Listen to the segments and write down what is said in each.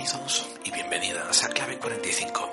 Bienvenidos y bienvenidas a Clave 45,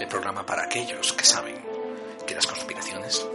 el programa para aquellos que saben que las conspiraciones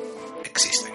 existen.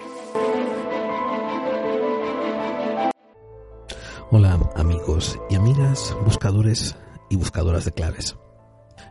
Hola amigos y amigas, buscadores y buscadoras de claves.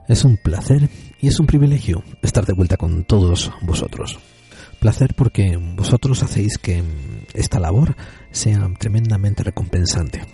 Es un placer y es un privilegio estar de vuelta con todos vosotros. Placer porque vosotros hacéis que esta labor sea tremendamente recompensante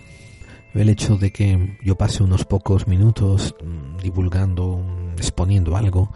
el hecho de que yo pase unos pocos minutos mm, divulgando, exponiendo algo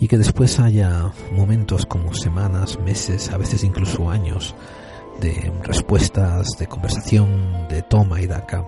y que después haya momentos como semanas, meses, a veces incluso años de respuestas, de conversación, de toma y daca,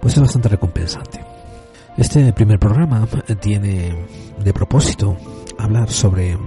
pues es bastante recompensante. Este primer programa tiene de propósito hablar sobre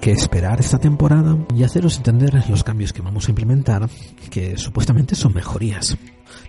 qué esperar esta temporada y haceros entender los cambios que vamos a implementar, que supuestamente son mejorías.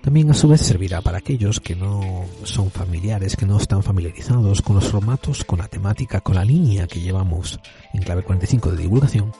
También a su vez servirá para aquellos que no son familiares, que no están familiarizados con los formatos, con la temática, con la línea que llevamos en clave 45 de divulgación.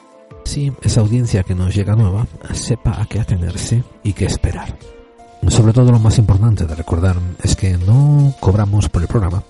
Si esa audiencia que nos llega nueva sepa a qué atenerse y qué esperar. Sobre todo lo más importante de recordar es que no cobramos por el programa.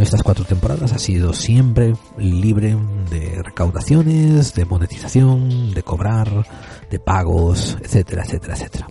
Estas cuatro temporadas ha sido siempre libre de recaudaciones, de monetización, de cobrar, de pagos, etcétera, etcétera, etcétera.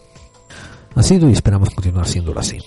Ha sido y esperamos continuar siéndolo así.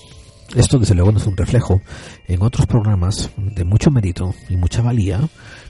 Esto desde luego no es un reflejo en otros programas de mucho mérito y mucha valía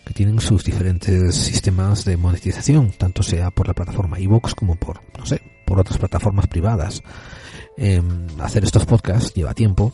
que tienen sus diferentes sistemas de monetización, tanto sea por la plataforma iVoox como por, no sé, por otras plataformas privadas. Em, hacer estos podcasts lleva tiempo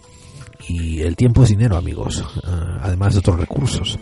y el tiempo es dinero, amigos, eh, además de otros recursos.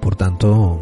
Por tanto,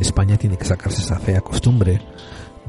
España tiene que sacarse esa fea costumbre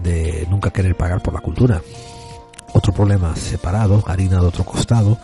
de nunca querer pagar por la cultura otro problema separado, harina de otro costado,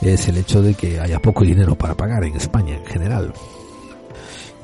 es el hecho de que haya poco dinero para pagar en España en general.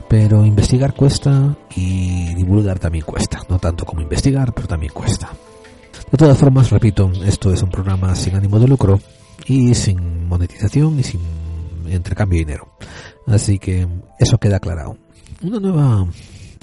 Pero investigar cuesta y divulgar también cuesta. No tanto como investigar, pero también cuesta. De todas formas, repito, esto es un programa sin ánimo de lucro y sin monetización y sin intercambio de dinero. Así que eso queda aclarado. Una nueva,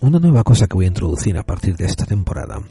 una nueva cosa que voy a introducir a partir de esta temporada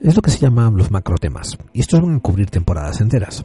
es lo que se llama los macrotemas. Y estos van a cubrir temporadas enteras.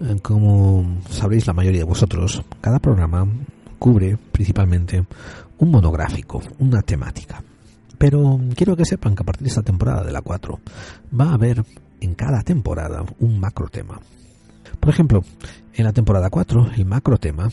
Eh, como sabréis la mayoría de vosotros, cada programa cubre principalmente un monográfico, una temática. Pero quiero que sepan que a partir de esta temporada de la 4 va a haber en cada temporada un macrotema. Por ejemplo, en la temporada 4 el macrotema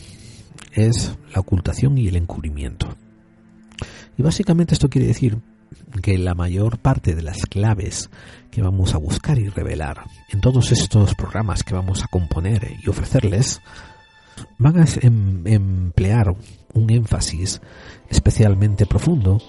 es la ocultación y el encubrimiento. Y básicamente esto quiere decir que la mayor parte de las claves que vamos a buscar y revelar en todos estos programas que vamos a componer y ofrecerles van a em, emplear un énfasis especialmente profundo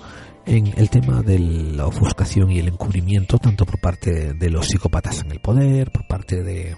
en el tema de la ofuscación y el encubrimiento, tanto por parte de los psicópatas en el poder, por parte de,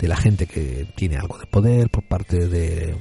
la gente que tiene algo de poder, por parte de,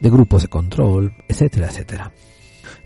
de grupos de control, etcétera, etcétera.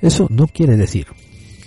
Eso no quiere decir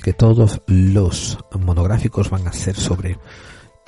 que todos los monográficos van a ser sobre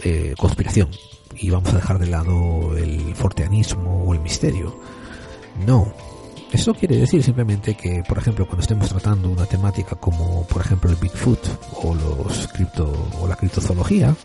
eh, conspiración y vamos a dejar de lado el forteanismo o el misterio. No. Eso quiere decir simplemente que, por ejemplo, cuando estemos tratando una temática como, por ejemplo, el Bigfoot o los cripto o la criptozoología,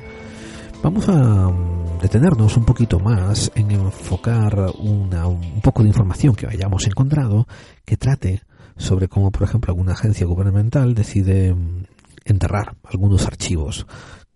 vamos a mm, detenernos un poquito más en enfocar una, un poco de información que hayamos encontrado que trate sobre cómo, por ejemplo, alguna agencia gubernamental decide mm, enterrar algunos archivos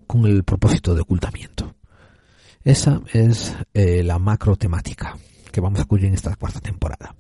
con el propósito de ocultamiento. Esa es eh, la macro temática que vamos a cubrir en esta cuarta temporada.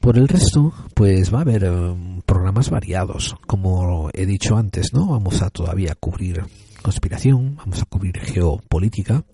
Por el resto, pues va a haber eh, programas variados. Como he dicho antes, ¿no? Vamos a todavía cubrir conspiración, vamos a cubrir geopolítica,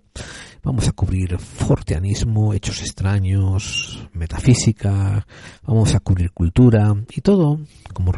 Vamos a cubrir forteanismo, hechos extraños, metafísica, vamos a cubrir cultura y todo, como,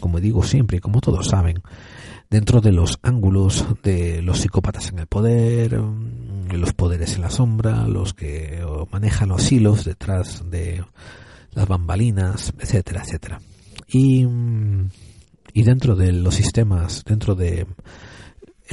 como digo siempre, como todos saben, dentro de los ángulos de los psicópatas en el poder, mm, los poderes en la sombra, los que manejan los hilos detrás de las bambalinas, etcétera, etcétera. Y, mm, y dentro de los sistemas, dentro de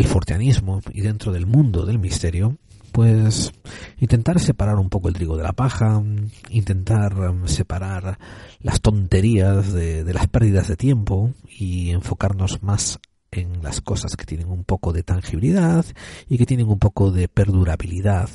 el forteanismo y dentro del mundo del misterio, pues intentar separar un poco el trigo de la paja, intentar um, separar las tonterías de, las pérdidas de tiempo y enfocarnos más en las cosas que tienen un poco de tangibilidad y que tienen un poco de perdurabilidad.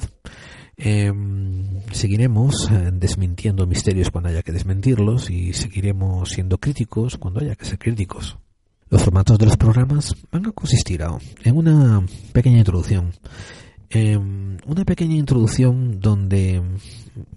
Em, seguiremos eh, desmintiendo misterios cuando haya que desmentirlos y seguiremos siendo críticos cuando haya que ser críticos. Los formatos de los programas van a consistir en una pequeña introducción. Em, una pequeña introducción donde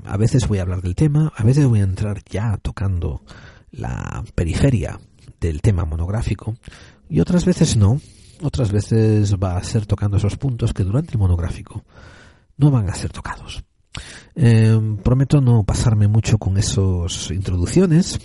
a veces voy a hablar del tema, a veces voy a entrar ya tocando la periferia del tema monográfico y otras veces no. Otras veces va a ser tocando esos puntos que durante el monográfico no van a ser tocados. Em, prometo no pasarme mucho con esas introducciones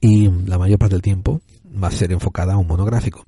y la mayor parte del tiempo va a ser enfocada a un monográfico.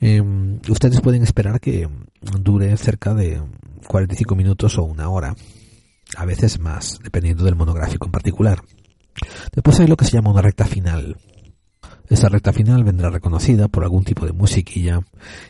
Em, ustedes pueden esperar que dure cerca de 45 minutos o una hora, a veces más, dependiendo del monográfico en particular. Después hay lo que se llama una recta final, esa recta final vendrá reconocida por algún tipo de musiquilla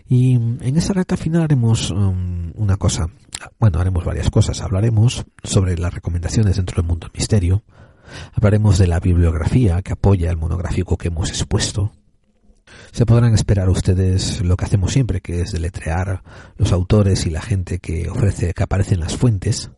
y en esa recta final haremos um, una cosa, bueno, haremos varias cosas. Hablaremos sobre las recomendaciones dentro del mundo del misterio, hablaremos de la bibliografía que apoya el monográfico que hemos expuesto, se podrán esperar ustedes lo que hacemos siempre, que es deletrear los autores y la gente que ofrece, que aparece en las fuentes.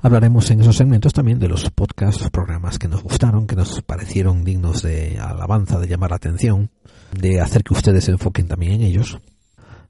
Hablaremos en esos segmentos también de los podcasts, programas que nos gustaron, que nos parecieron dignos de alabanza, de llamar la atención, de hacer que ustedes se enfoquen también en ellos.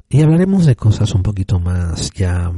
Y hablaremos de cosas un poquito más ya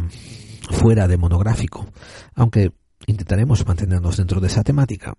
fuera de monográfico, aunque intentaremos mantenernos dentro de esa temática.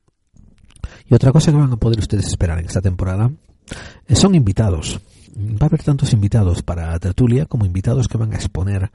Y otra cosa que van a poder ustedes esperar en esta temporada son invitados. Va a haber tantos invitados para tertulia como invitados que van a exponer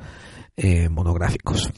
eh, monográficos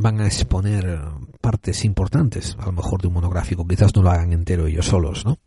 van a exponer partes importantes, a lo mejor de un monográfico, quizás no lo hagan entero ellos solos, ¿no?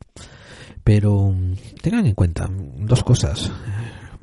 Pero mm, tengan en cuenta dos cosas.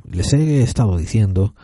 Les he estado diciendo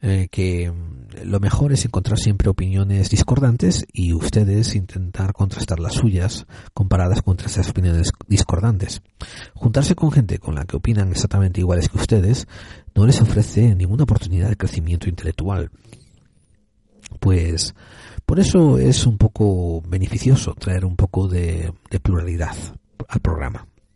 eh, que mm, lo mejor es encontrar siempre opiniones discordantes y ustedes intentar contrastar las suyas comparadas contra esas opiniones discordantes. Juntarse con gente con la que opinan exactamente iguales que ustedes no les ofrece ninguna oportunidad de crecimiento intelectual pues por eso es un poco beneficioso traer un poco de, pluralidad al programa.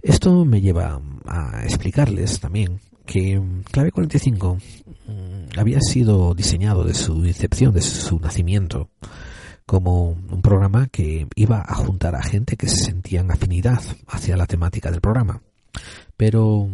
Esto me lleva a explicarles también que Clave 45 mm, había sido diseñado de su incepción, de su nacimiento, como un programa que iba a juntar a gente que se sentían afinidad hacia la temática del programa. Pero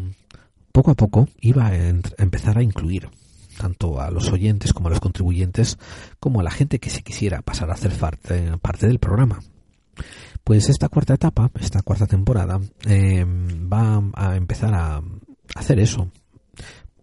poco a poco iba a empezar a incluir tanto a los oyentes como a los contribuyentes, como a la gente que se quisiera pasar a hacer parte, del programa. Pues esta cuarta etapa, esta cuarta temporada, em, va a empezar a hacer eso.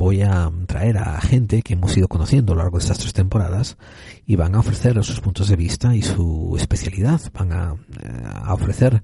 Voy a traer a gente que hemos ido conociendo a lo largo de estas tres temporadas y van a ofrecer sus puntos de vista y su especialidad. Van a, eh, a ofrecer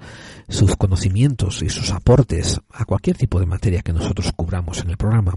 sus conocimientos y sus aportes a cualquier tipo de materia que nosotros cubramos en el programa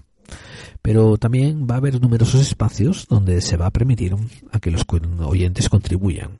pero también va a haber numerosos espacios donde se va a permitir a que los oyentes contribuyan.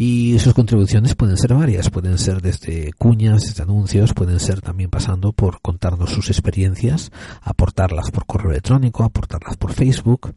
Y sus contribuciones pueden ser varias, pueden ser desde cuñas, desde anuncios, pueden ser también pasando por contarnos sus experiencias, aportarlas por correo electrónico, aportarlas por Facebook,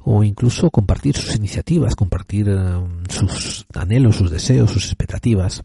o incluso compartir sus iniciativas, compartir eh, sus anhelos, sus deseos, sus expectativas.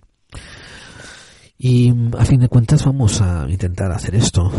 Y a fin de cuentas vamos a intentar hacer esto,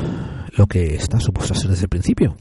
lo que está supuesto a ser desde el principio,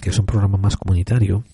que es un programa más comunitario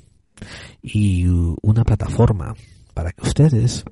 y una plataforma para que ustedes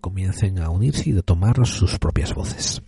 comiencen a unirse y a tomar sus propias voces.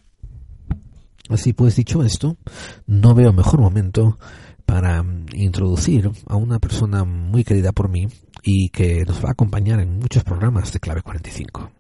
Así pues, dicho esto, no veo mejor momento para introducir a una persona muy querida por mí y que nos va a acompañar en muchos programas de Clave 45.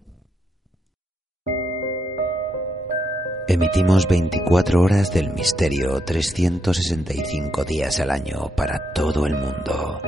Emitimos 24 horas del misterio 365 días al año para todo el mundo.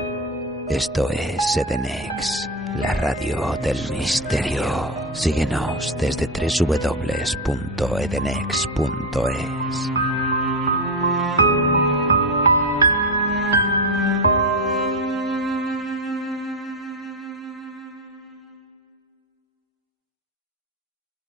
Esto es Edenex, la radio del misterio. Síguenos desde www.edenex.es.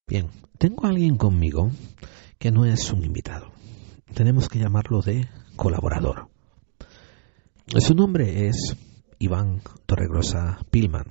Bien, tengo a alguien conmigo que no es un invitado. Tenemos que llamarlo de colaborador. Su nombre es Iván Torregrosa Pilman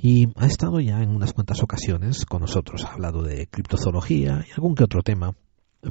y ha estado ya en unas cuantas ocasiones con nosotros, ha hablado de criptozoología y algún que otro tema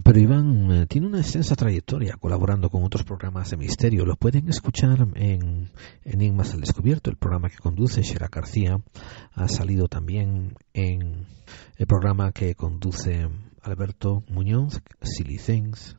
Pero Iván eh, tiene una extensa trayectoria colaborando con otros programas de misterio. Los pueden escuchar en Enigmas al Descubierto, el programa que conduce Shera García. Ha salido también en el programa que conduce Alberto Muñoz, Silly Things.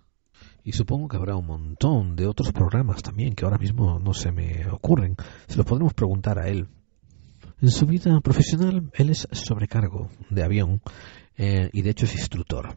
Y supongo que habrá un montón de otros programas también que ahora mismo no se me ocurren. Se los podremos preguntar a él. En su vida profesional, él es sobrecargo de avión eh, y de hecho es instructor.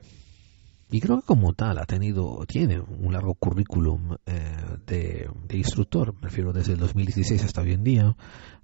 Y creo que como tal ha tenido, tiene un largo currículum eh, de, instructor, me refiero desde el 2016 hasta hoy en día,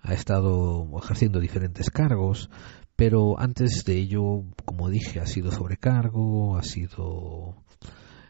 ha estado ejerciendo diferentes cargos, pero antes de ello, como dije, ha sido sobrecargo, ha sido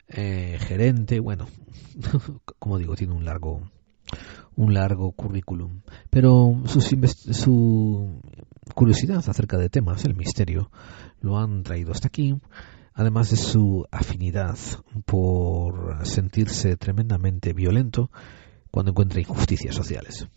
eh, gerente, bueno, como digo, tiene un largo, un largo currículum. Pero su, su curiosidad acerca de temas, el misterio, lo han traído hasta aquí además de su afinidad por sentirse tremendamente violento cuando encuentra injusticias sociales.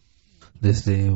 Desde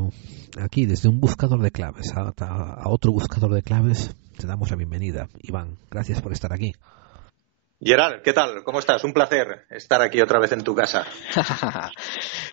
aquí, desde un buscador de claves a, otro buscador de claves, te damos la bienvenida. Iván, gracias por estar aquí. Gerard, ¿qué tal? ¿Cómo estás? Un placer estar aquí otra vez en tu casa.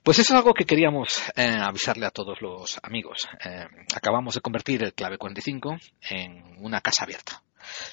pues eso es algo que queríamos eh, avisarle a todos los amigos. Eh, acabamos de convertir el clave 45 en una casa abierta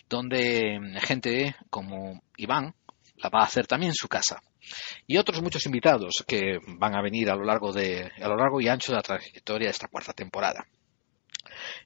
donde mm, gente como Iván la va a hacer también su casa. Y otros muchos invitados que van a venir a lo largo, de, a lo largo y ancho de la trayectoria de esta cuarta temporada.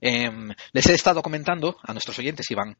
Em, les he estado comentando a nuestros oyentes, Iván,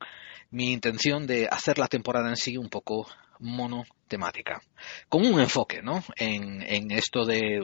mi intención de hacer la temporada en sí un poco monotemática, con un enfoque ¿no? en, esto de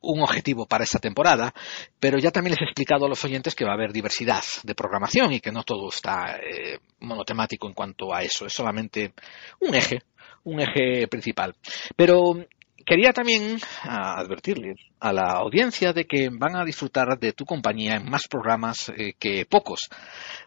un objetivo para esta temporada, pero ya también les he explicado a los oyentes que va a haber diversidad de programación y que no todo está eh, monotemático en cuanto a eso, es solamente un eje, un eje principal. Pero quería también ah, advertirles a la audiencia de que van a disfrutar de tu compañía en más programas eh, que pocos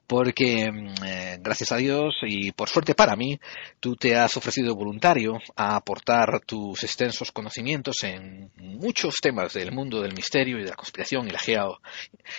porque mm, eh, gracias a Dios y por suerte para mí, tú te has ofrecido voluntario a aportar tus extensos conocimientos en muchos temas del mundo del misterio y de la conspiración y la, geo,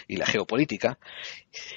y la geopolítica.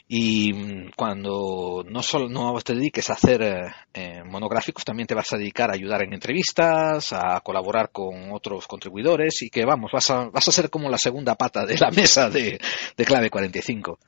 Y mm, cuando no solo no te dediques a hacer eh, monográficos, también te vas a dedicar a ayudar en entrevistas, a colaborar con otros contribuidores y que vamos, vas a, vas a ser como la segunda pata de la mesa de, de Clave 45.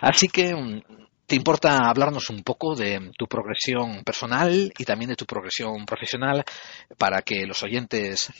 Así que mm, ¿Te importa hablarnos un poco de tu progresión personal y también de tu progresión profesional para que los oyentes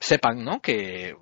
sepan ¿no? que,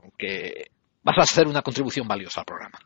vas a hacer una contribución valiosa al programa?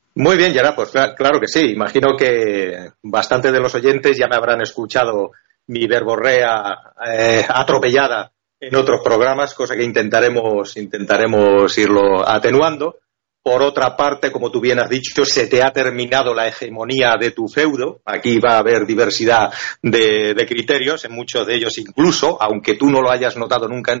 Muy bien, Yara, pues claro, que sí. Imagino que bastante de los oyentes ya me habrán escuchado mi verborrea eh, atropellada en otros programas, cosa que intentaremos, intentaremos irlo atenuando. Por otra parte, como tú bien has dicho, se te ha terminado la hegemonía de tu feudo. Aquí va a haber diversidad de, criterios, en muchos de ellos incluso, aunque tú no lo hayas notado nunca en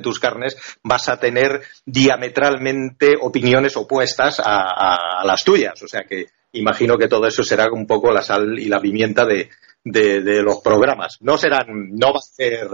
tus carnes, vas a tener diametralmente opiniones opuestas a, las tuyas. O sea que imagino que todo eso será un poco la sal y la pimienta de, los programas. No serán, no va a ser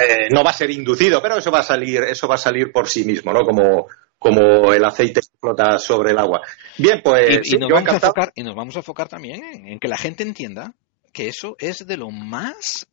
eh, no va a ser inducido, pero eso va a salir, eso va a salir por sí mismo, ¿no? Como, como el aceite flota sobre el agua. Bien, pues y, nos, vamos a enfocar, y nos vamos a enfocar también en, que la gente entienda que eso es de lo más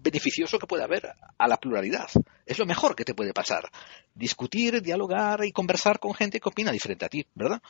beneficioso que puede haber a la pluralidad. Es lo mejor que te puede pasar. Discutir, dialogar y conversar con gente que opina diferente a ti, ¿verdad?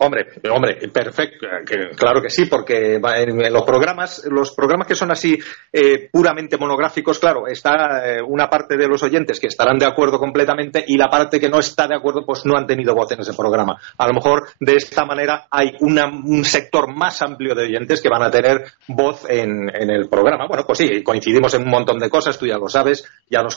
Hombre, hombre, perfecto, claro que sí, porque en los programas, los programas que son así eh, puramente monográficos, claro, está eh, una parte de los oyentes que estarán de acuerdo completamente y la parte que no está de acuerdo, pues no han tenido voz en ese programa. A lo mejor de esta manera hay un sector más amplio de oyentes que van a tener voz en, el programa. Bueno, pues sí, coincidimos en un montón de cosas, tú ya lo sabes, ya nos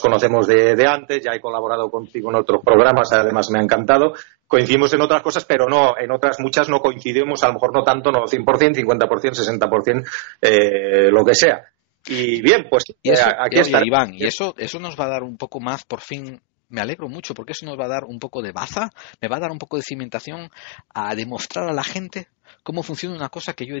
conocemos de, de antes, ya he colaborado contigo en otros programas, además me ha encantado coincidimos en otras cosas, pero no, en otras muchas no coincidimos, a lo mejor no tanto, no 100%, 50%, 60%, eh, lo que sea. Y bien, pues y eso, aquí está. Iván, y eso, eso nos va a dar un poco más, por fin, me alegro mucho porque eso nos va a dar un poco de baza, me va a dar un poco de cimentación a demostrar a la gente cómo funciona una cosa que yo he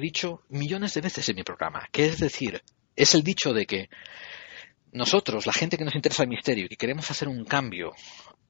dicho millones de veces en mi programa, que es decir, es el dicho de que nosotros, la gente que nos interesa el misterio y queremos hacer un cambio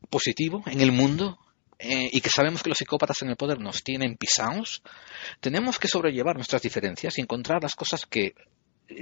positivo en el mundo, eh, y que sabemos que los psicópatas en el poder nos tienen pisados, tenemos que sobrellevar nuestras diferencias y encontrar las cosas que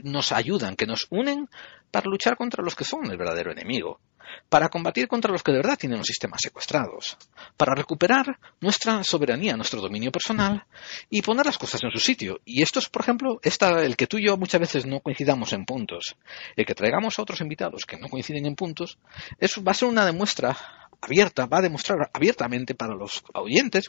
nos ayudan, que nos unen para luchar contra los que son el verdadero enemigo, para combatir contra los que de verdad tienen los sistemas secuestrados, para recuperar nuestra soberanía, nuestro dominio personal y poner las cosas en su sitio. Y esto es, por ejemplo, esta, el que tú y yo muchas veces no coincidamos en puntos, el que traigamos a otros invitados que no coinciden en puntos, eso va a ser una demuestra abierta, va a demostrar abiertamente para los oyentes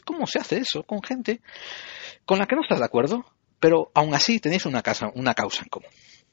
cómo se hace eso con gente con la que no estás de acuerdo, pero aún así tenéis una, casa, una causa en común.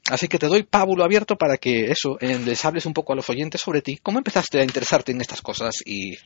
Así que te doy pábulo abierto para que eso, eh, les hables un poco a los oyentes sobre ti, cómo empezaste a interesarte en estas cosas y,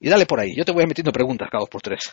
y dale por ahí. Yo te voy metiendo preguntas cada dos por tres.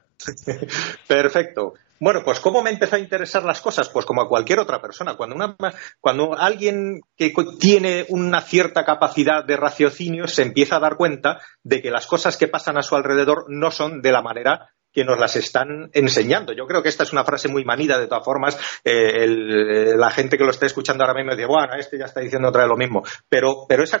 Perfecto. Bueno, pues ¿cómo me empezó a interesar las cosas? Pues como a cualquier otra persona. Cuando, una, cuando alguien que tiene una cierta capacidad de raciocinio se empieza a dar cuenta de que las cosas que pasan a su alrededor no son de la manera que nos las están enseñando. Yo creo que esta es una frase muy manida, de todas formas. Eh, eh, la gente que lo está escuchando ahora mismo dice, bueno, este ya está diciendo otra vez lo mismo. Pero, pero esa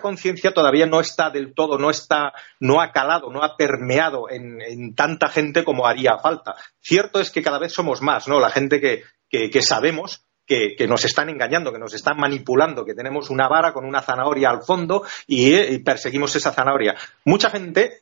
conciencia todavía no está del todo, no está, no ha calado, no ha permeado en, tanta gente como haría falta. Cierto es que cada vez somos más, ¿no? La gente que, que, sabemos que, nos están engañando, que nos están manipulando, que tenemos una vara con una zanahoria al fondo y, y, perseguimos esa zanahoria. Mucha gente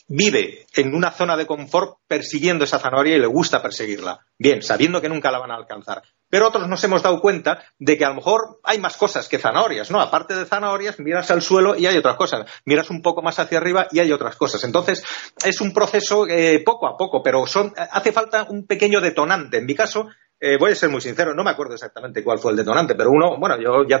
vive en una zona de confort persiguiendo esa zanahoria y le gusta perseguirla. Bien, sabiendo que nunca la van a alcanzar. Pero otros nos hemos dado cuenta de que a lo mejor hay más cosas que zanahorias, ¿no? Aparte de zanahorias, miras al suelo y hay otras cosas. Miras un poco más hacia arriba y hay otras cosas. Entonces, es un proceso eh, poco a poco, pero hace falta un pequeño detonante. En mi caso, eh, voy a ser muy sincero, no me acuerdo exactamente cuál fue el detonante, pero uno, bueno, yo ya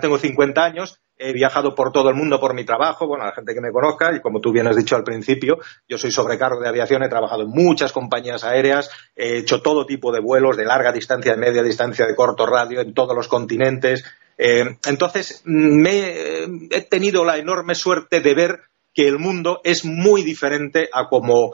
tengo 50 años, he viajado por todo el mundo por mi trabajo, bueno, la gente que me conozca, y como tú bien has dicho al principio, yo soy sobrecargo de aviación, he trabajado en muchas compañías aéreas, he hecho todo tipo de vuelos de larga distancia, de media distancia, de corto radio, en todos los continentes. Eh, entonces, he tenido la enorme suerte de ver que el mundo es muy diferente a como,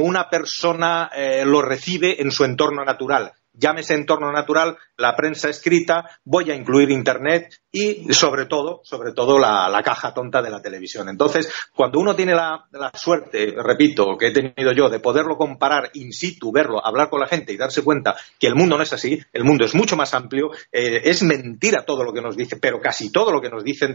una persona eh, lo recibe en su entorno natural llámese entorno natural, la prensa escrita, voy a incluir Internet y, sobre todo, sobre todo la, caja tonta de la televisión. Entonces, cuando uno tiene la, suerte, repito, que he tenido yo, de poderlo comparar in situ, verlo, hablar con la gente y darse cuenta que el mundo no es así, el mundo es mucho más amplio, eh, es mentira todo lo que nos dice, pero casi todo lo que nos dicen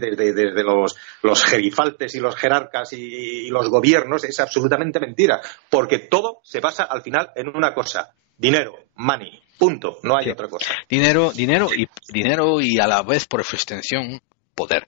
desde, los, los gerifaltes y los jerarcas y los gobiernos es absolutamente mentira, porque todo se basa al final en una cosa, dinero, money, Punto, no hay otra cosa. Dinero, dinero y dinero y a la vez por extensión poder.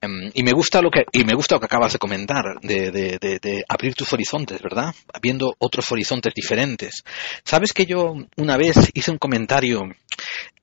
Em, y me gusta lo que y me gusta lo que acabas de comentar de, de, abrir tus horizontes, ¿verdad? Viendo otros horizontes diferentes. Sabes que yo una vez hice un comentario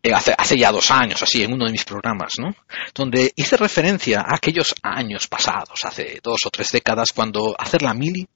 eh, hace, hace, ya dos años, así, en uno de mis programas, ¿no? Donde hice referencia a aquellos años pasados, hace dos o tres décadas, cuando hacer la mili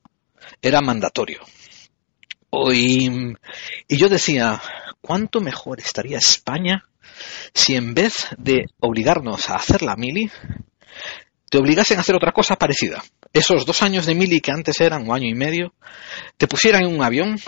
era mandatorio. Y, yo decía, ¿cuánto mejor estaría España si en vez de obligarnos a hacer la mili, te obligasen a hacer otra cosa parecida? Esos dos años de mili que antes eran un año y medio, te pusieran en un avión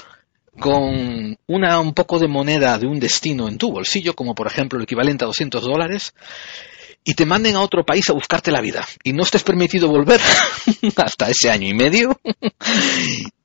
con una, un poco de moneda de un destino en tu bolsillo, como por ejemplo el equivalente a 200 dólares, y te manden a otro país a buscarte la vida y no estés permitido volver hasta ese año y medio.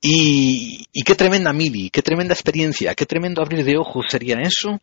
y, qué tremenda mili, qué tremenda experiencia, qué tremendo abrir de ojos sería eso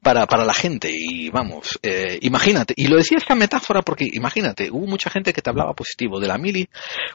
para, para la gente. Y vamos, eh, imagínate, y lo decía esta metáfora porque imagínate, hubo mucha gente que te hablaba positivo de la mili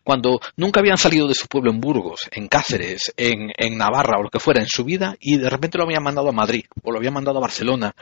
cuando nunca habían salido de su pueblo en Burgos, en Cáceres, en, en Navarra o lo que fuera en su vida y de repente lo habían mandado a Madrid o lo habían mandado a Barcelona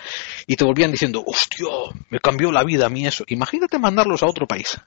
y te volvían diciendo, hostia, me cambió la vida eso. Imagínate mandarlos a otro país.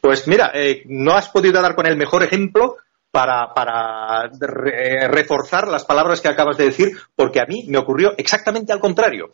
Pues mira, eh, no has podido dar con el mejor ejemplo para, reforzar las palabras que acabas de decir, porque a mí me ocurrió exactamente al contrario.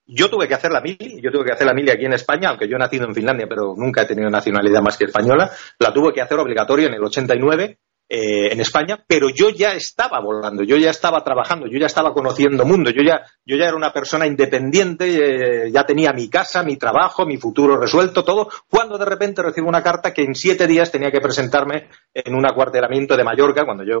Yo tuve que hacer la mili, yo tuve que hacer la mili aquí en España, aunque yo he nacido en Finlandia, pero nunca he tenido nacionalidad más que española. La tuve que hacer obligatoria en el 89 eh, en España, pero yo ya estaba volando, yo ya estaba trabajando, yo ya estaba conociendo mundo, yo ya, yo ya era una persona independiente, eh, ya tenía mi casa, mi trabajo, mi futuro resuelto, todo, cuando de repente recibo una carta que en siete días tenía que presentarme en un acuartelamiento de Mallorca, cuando yo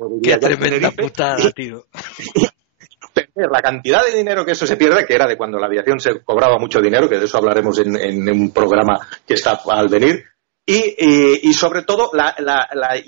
vivía Qué tremenda putada, tío. la cantidad de dinero que eso se pierde, que era de cuando la aviación se cobraba mucho dinero, que de eso hablaremos en un programa que está al venir, y, sobre todo la,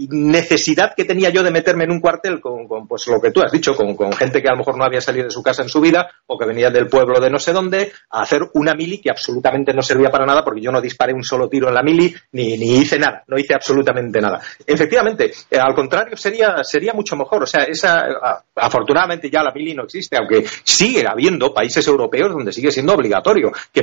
necesidad que tenía yo de meterme en un cuartel con, pues lo que tú has dicho, con, gente que a lo mejor no había salido de su casa en su vida o que venía del pueblo de no sé dónde, a hacer una mili que absolutamente no servía para nada porque yo no disparé un solo tiro en la mili ni, ni hice nada, no hice absolutamente nada. Efectivamente, eh, al contrario, sería, sería mucho mejor. O sea, esa, afortunadamente ya la mili no existe, aunque sigue habiendo países europeos donde sigue siendo obligatorio, que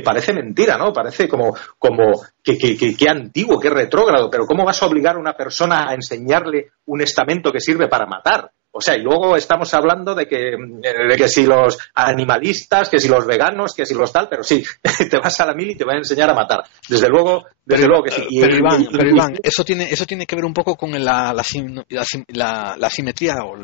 parece mentira, ¿no? Parece como, como que, que, antiguo, que retrógrado, pero ¿cómo vas a obligar a una persona a enseñarle un estamento que sirve para matar? O sea, y luego estamos hablando de que, de que si los animalistas, que si los veganos, que si los tal, pero sí, te vas a la mil y te van a enseñar a matar. Desde luego, desde luego que sí. pero, Iván, pero Iván, eso tiene, eso tiene que ver un poco con la, la, la, simetría o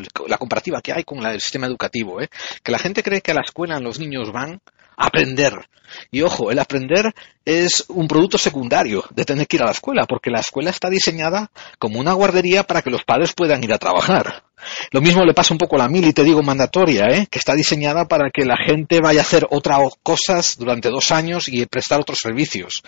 la comparativa que hay con el sistema educativo. ¿eh? Que la gente cree que a la escuela los niños van aprender. Y ojo, el aprender es un producto secundario de tener que ir a la escuela, porque la escuela está diseñada como una guardería para que los padres puedan ir a trabajar. Lo mismo le pasa un poco a la mil y te digo mandatoria, ¿eh? que está diseñada para que la gente vaya a hacer otras cosas durante dos años y prestar otros servicios.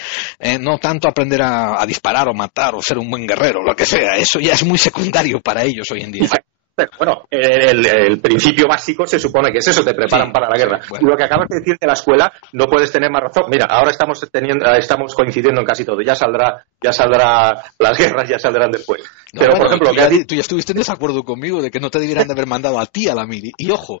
Eh, no tanto aprender a, a, disparar o matar o ser un buen guerrero, lo que sea. Eso ya es muy secundario para ellos hoy en día. Pero bueno, el, principio básico se supone que es eso, te preparan para la guerra. Lo que acabas de decir de la escuela, no puedes tener más razón. Mira, ahora estamos teniendo, estamos coincidiendo en casi todo. Ya saldrá, ya saldrá, las guerras ya saldrán después. Pero, por ejemplo, tú ya, tú ya, estuviste en desacuerdo conmigo de que no te debieran de haber mandado a ti a la mili. Y ojo,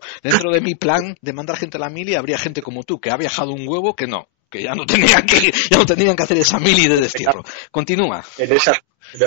dentro de mi plan de mandar gente a la mili, habría gente como tú, que ha viajado un huevo que no que ya no tenían que, ya no tenían que hacer esa mili de destierro. Continúa.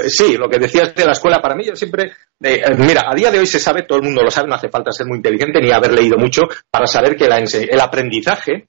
Sí, lo que decías de la escuela, para mí yo siempre, mira, a día de hoy se sabe, todo el mundo lo sabe, no hace falta ser muy inteligente ni haber leído mucho para saber que el aprendizaje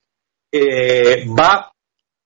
eh, va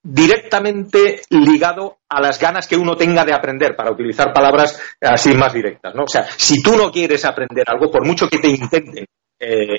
directamente ligado a las ganas que uno tenga de aprender, para utilizar palabras así más directas, ¿no? O sea, si tú no quieres aprender algo, por mucho que te intenten eh,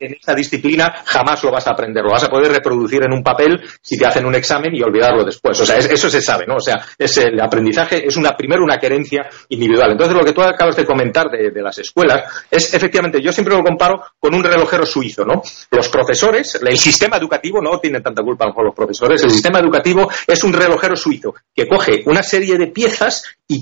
en esta disciplina jamás lo vas a aprender, lo vas a poder reproducir en un papel si te hacen un examen y olvidarlo después. O sea, eso se sabe, ¿no? O sea, es el aprendizaje es una primero una querencia individual. Entonces, lo que tú acabas de comentar de, las escuelas es efectivamente, yo siempre lo comparo con un relojero suizo, ¿no? Los profesores, el sistema educativo no tiene tanta culpa por los profesores, el sistema educativo es un relojero suizo que coge una serie de piezas y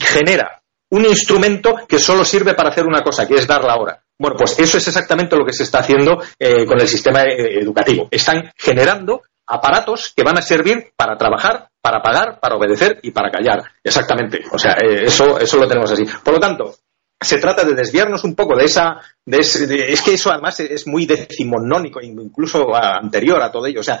genera un instrumento que solo sirve para hacer una cosa, que es dar la hora. Bueno, pues eso es exactamente lo que se está haciendo eh, con el sistema eh, educativo. Están generando aparatos que van a servir para trabajar, para pagar, para obedecer y para callar. Exactamente. O sea, eh, eso, eso lo tenemos así. Por lo tanto, se trata de desviarnos un poco de esa. es que eso además es muy decimonónico, incluso anterior a todo ello. O sea,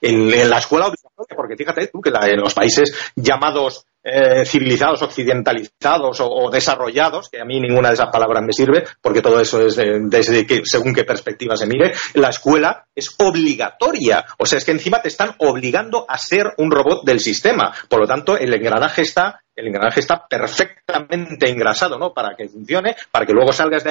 en, la escuela obligatoria, porque fíjate tú que en los países llamados eh, civilizados, occidentalizados o, desarrollados, que a mí ninguna de esas palabras me sirve, porque todo eso es desde que, según qué perspectiva se mire, la escuela es obligatoria. O sea, es que encima te están obligando a ser un robot del sistema. Por lo tanto, el engranaje está el engranaje está perfectamente engrasado, ¿no? Para que funcione, para que luego salgas de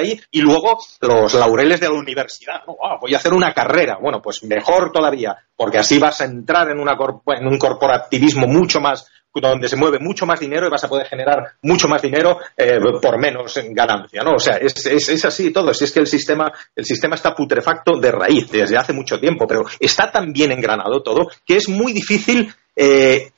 ahí y luego los laureles de la universidad, ¿no? Voy a hacer una carrera. Bueno, pues mejor todavía, porque así vas a entrar en, una en un corporativismo mucho más donde se mueve mucho más dinero y vas a poder generar mucho más dinero eh, por menos en ganancia, ¿no? O sea, es, así todo. Si es que el sistema, el sistema está putrefacto de raíz desde hace mucho tiempo, pero está tan bien engranado todo que es muy difícil eh,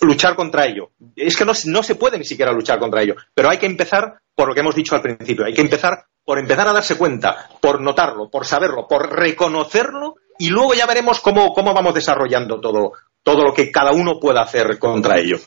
luchar contra ello. Es que no, no, se puede ni siquiera luchar contra ello, pero hay que empezar por lo que hemos dicho al principio, hay que empezar por empezar a darse cuenta, por notarlo, por saberlo, por reconocerlo y luego ya veremos cómo, cómo vamos desarrollando todo, todo lo que cada uno pueda hacer contra ello.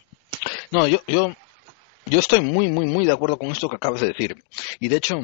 No, yo, yo, yo estoy muy, muy, muy de acuerdo con esto que acabas de decir. Y de hecho,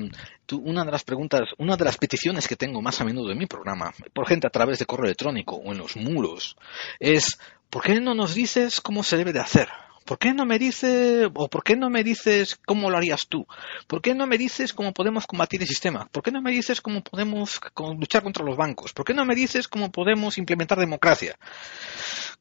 una de las preguntas, una de las peticiones que tengo más a menudo en mi programa, por gente a través de correo electrónico o en los muros, es ¿por qué no nos dices cómo se debe de hacer? ¿Por qué no me dices, o por qué no me dices cómo lo harías tú? ¿Por qué no me dices cómo podemos combatir el sistema? ¿Por qué no me dices cómo podemos luchar contra los bancos? ¿Por qué no me dices cómo podemos implementar democracia?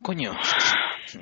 Coño,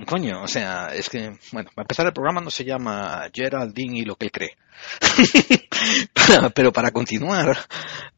coño, o sea, es que, bueno, para empezar el programa no se llama Geraldine y lo que él cree. Pero para continuar,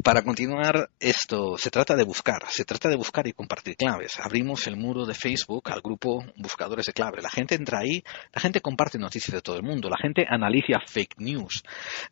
para continuar esto, se trata de buscar, se trata de buscar y compartir claves. Abrimos el muro de Facebook al grupo Buscadores de Claves. La gente entra ahí, la gente comparte noticias de todo el mundo, la gente analiza fake news,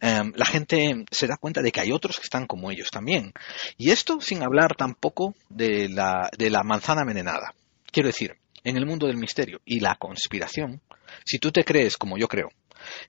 em, la gente se da cuenta de que hay otros que están como ellos también. Y esto sin hablar tampoco de la, de la manzana envenenada. Quiero decir, en el mundo del misterio y la conspiración, si tú te crees, como yo creo,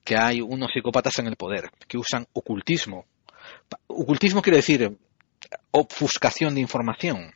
que hay unos psicópatas en el poder que usan ocultismo, ocultismo quiere decir obfuscación de información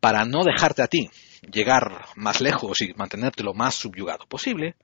para no dejarte a ti llegar más lejos y mantenerte lo más subyugado posible,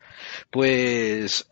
pues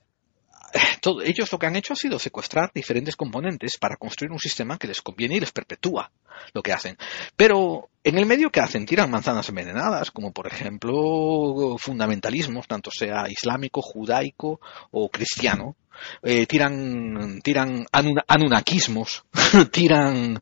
ellos lo que han hecho ha sido secuestrar diferentes componentes para construir un sistema que les conviene y les perpetúa lo que hacen. Pero en el medio que hacen, tiran manzanas envenenadas, como por ejemplo fundamentalismos, tanto sea islámico, judaico o cristiano. Eh, tiran, tiran anunnakismos, tiran,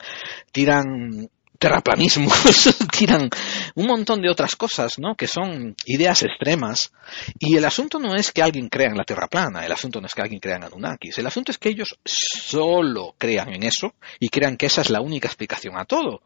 tiran terraplanismo, tiran un montón de otras cosas, ¿no? Que son ideas extremas. Y el asunto no es que alguien crea en la Tierra plana, el asunto no es que alguien crea en Anunnakis, el asunto es que ellos solo crean en eso y crean que esa es la única explicación a todo,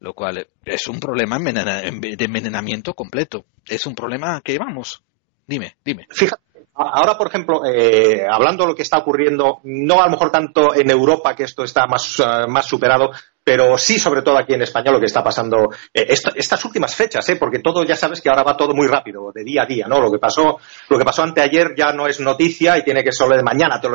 lo cual es un problema de envenenamiento completo. Es un problema que, vamos, dime, dime. Fíjate. Ahora, por ejemplo, eh, hablando de lo que está ocurriendo, no a lo mejor tanto en Europa, que esto está más, uh, más superado, pero sí, sobre todo aquí en España, lo que está pasando eh, estas últimas fechas, ¿eh? porque todo ya sabes que ahora va todo muy rápido, de día a día, ¿no? Lo que pasó, lo que pasó anteayer ya no es noticia y tiene que ser de mañana. Te lo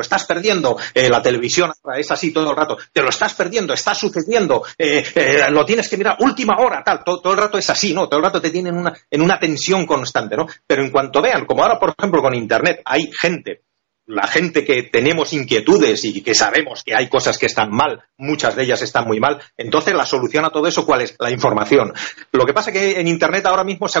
estás perdiendo. Eh, la televisión es así todo el rato. Te lo estás perdiendo, está sucediendo. Eh, lo tienes que mirar última hora, tal. Todo, todo, el rato es así, ¿no? Todo el rato te tienen una, en una tensión constante, ¿no? Pero en cuanto vean, como ahora, por ejemplo, con Internet, hay gente la gente que tenemos inquietudes y que sabemos que hay cosas que están mal, muchas de ellas están muy mal, entonces la solución a todo eso, ¿cuál es? La información. Lo que pasa es que en Internet ahora mismo se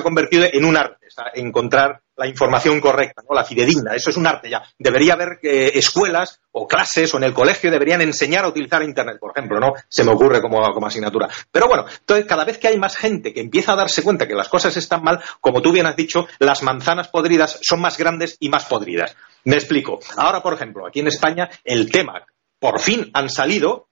ha convertido en un arte, encontrar la información correcta, ¿no? la fidedigna. Eso es un arte ya. Debería haber eh, escuelas o clases o en el colegio deberían enseñar a utilizar Internet, por ejemplo, ¿no? Se me ocurre como, como asignatura. Pero bueno, entonces cada vez que hay más gente que empieza a darse cuenta que las cosas están mal, como tú bien has dicho, las manzanas podridas son más grandes y más podridas. Me explico. Ahora, por ejemplo, aquí en España, el tema por fin han salido,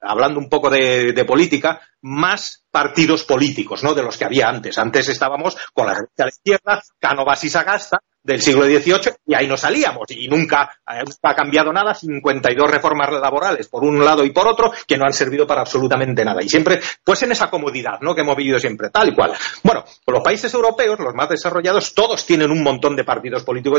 hablando un poco de, política, más partidos políticos, ¿no? De los que había antes. Antes estábamos con la derecha a la izquierda, Cánovas y Sagasta, del siglo XVIII y ahí no salíamos y nunca, eh, ha cambiado nada, 52 reformas laborales por un lado y por otro que no han servido para absolutamente nada y siempre pues en esa comodidad ¿no? que hemos vivido siempre tal y cual. Bueno, los países europeos, los más desarrollados, todos tienen un montón de partidos políticos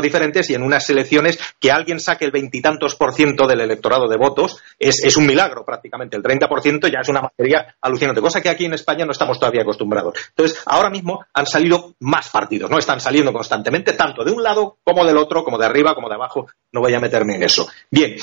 diferentes y en unas elecciones que alguien saque el veintitantos por ciento del electorado de votos es, es un milagro prácticamente, el 30 por ciento ya es una materia alucinante, cosa que aquí en España no estamos todavía acostumbrados. Entonces, ahora mismo han salido más partidos, ¿no? Están saliendo constantemente tanto de un un lado como del otro, como de arriba, como de abajo. No voy a meterme en eso. Bien,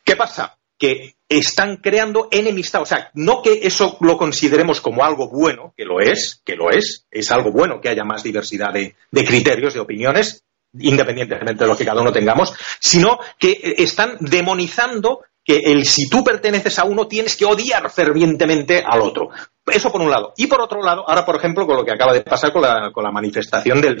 ¿qué pasa? Que están creando enemistad. O sea, no que eso lo consideremos como algo bueno, que lo es, que lo es, es algo bueno que haya más diversidad de, de criterios, de opiniones, independientemente de lo que cada uno tengamos, sino que están demonizando que el si tú perteneces a uno tienes que odiar fervientemente al otro. Eso por un lado. Y por otro lado, ahora por ejemplo, con lo que acaba de pasar con la, con la manifestación del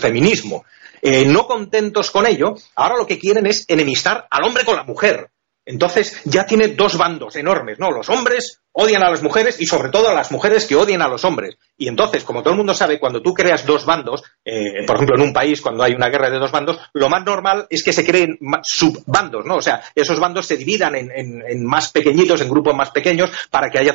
feminismo. Eh, no contentos con ello, ahora lo que quieren es enemistar al hombre con la mujer. Entonces ya tiene dos bandos enormes, ¿no? Los hombres odian a las mujeres y sobre todo a las mujeres que odian a los hombres. Y entonces, como todo el mundo sabe, cuando tú creas dos bandos, eh, por ejemplo, en un país, cuando hay una guerra de dos bandos, lo más normal es que se creen subbandos, ¿no? O sea, esos bandos se dividan en, en, más pequeñitos, en grupos más pequeños, para que haya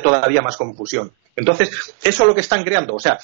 todavía más confusión. Entonces, eso es lo que están creando. O sea,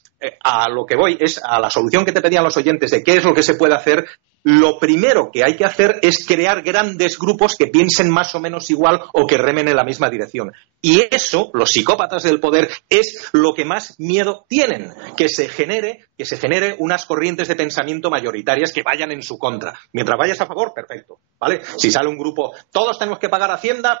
a lo que voy es a la solución que te pedían los oyentes de qué es lo que se puede hacer lo primero que hay que hacer es crear grandes grupos que piensen más o menos igual o que remen en la misma dirección. Y eso, los psicópatas del poder, es lo que más miedo tienen, que se genere, que se genere unas corrientes de pensamiento mayoritarias que vayan en su contra. Mientras vayas a favor, perfecto, ¿vale? Si sale un grupo, todos tenemos que pagar Hacienda,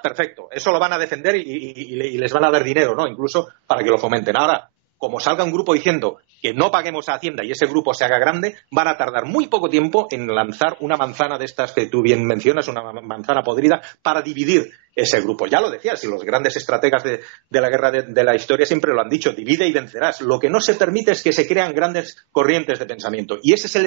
perfecto. Eso lo van a defender y, y, y les van a dar dinero, ¿no? Incluso para que lo fomenten. Ahora, como salga un grupo diciendo que no paguemos a Hacienda y ese grupo se haga grande, van a tardar muy poco tiempo en lanzar una manzana de estas que tú bien mencionas, una manzana podrida, para dividir ese grupo. Ya lo decías, y los grandes estrategas de, la guerra de, de, la historia siempre lo han dicho, divide y vencerás. Lo que no se permite es que se crean grandes corrientes de pensamiento. Y ese es el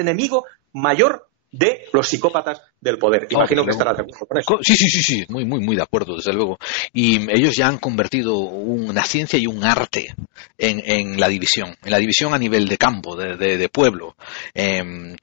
enemigo mayor de los psicópatas del poder. Imagino no, que estarás de acuerdo con eso. Sí, sí, sí, sí, muy, muy, muy de acuerdo, desde luego. Y ellos ya han convertido una ciencia y un arte en, en la división, en la división a nivel de campo, de, de, de pueblo. Eh,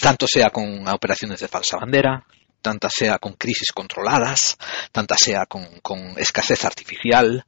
tanto sea con operaciones de falsa bandera, tanta sea con crisis controladas, tanta sea con, con escasez artificial,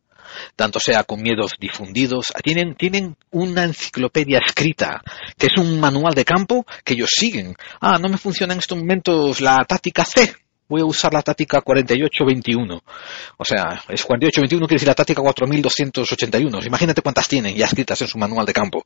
tanto sea con miedos difundidos, tienen, tienen una enciclopedia escrita, que es un manual de campo que ellos siguen. Ah, no me funciona en estos momentos la táctica C, voy a usar la táctica 4821. O sea, es 4821 quiere decir la táctica 4281. Imagínate cuántas tienen ya escritas en su manual de campo.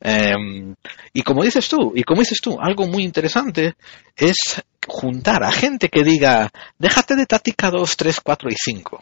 Em, y como dices tú, y como dices tú, algo muy interesante es juntar a gente que diga, déjate de táctica 2, 3, 4 y 5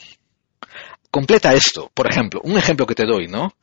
completa esto, por ejemplo, un ejemplo que te doy, ¿no?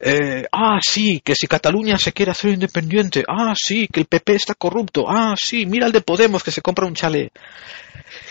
Eh, ah, sí, que si Cataluña se quiere hacer independiente, ah, sí, que el PP está corrupto, ah, sí, mira el de Podemos que se compra un chalet.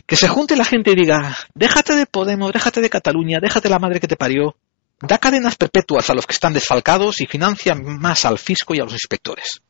Que se junte la gente y diga, déjate de Podemos, déjate de Cataluña, déjate la madre que te parió, da cadenas perpetuas a los que están desfalcados y financia más al fisco y a los inspectores.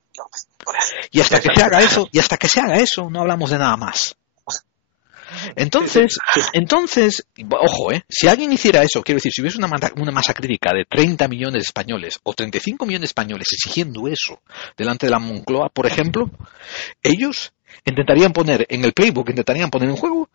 Y hasta que se haga eso, y hasta que se haga eso, no hablamos de nada más. Entonces, entonces, ojo, ¿eh? si alguien hiciera eso, quiero decir, si hubiese una, una masa crítica de 30 millones de españoles o 35 millones de españoles exigiendo eso delante de la Moncloa, por ejemplo, ellos intentarían poner en el playbook, intentarían poner en juego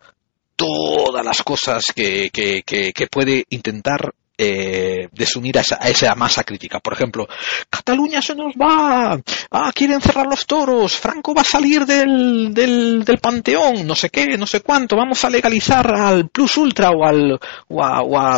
todas las cosas que, que, que puede intentar eh, desunir a esa, masa crítica. Por ejemplo, Cataluña se nos va, ah, quieren cerrar los toros, Franco va a salir del, del, del panteón, no sé qué, no sé cuánto, vamos a legalizar al plus ultra o al, o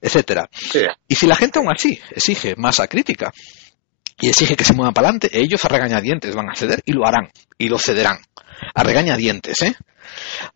etcétera. Y si la gente aún así exige masa crítica, y exige que se muevan para adelante, ellos a regañadientes van a ceder y lo harán, y lo cederán. A regañadientes, ¿eh?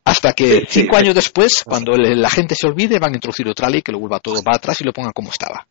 Hasta que cinco años después, cuando la gente se olvide, van a introducir otra ley que lo vuelva todo para atrás y lo ponga como estaba.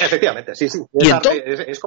Efectivamente, sí, sí. Es,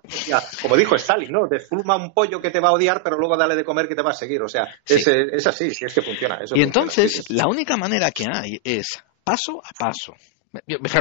como, dijo Stalin, ¿no? Desfulma un pollo que te va a odiar, pero luego dale de comer que te va a seguir. O sea, es, así, es que funciona. y entonces, la única manera que hay es paso a paso.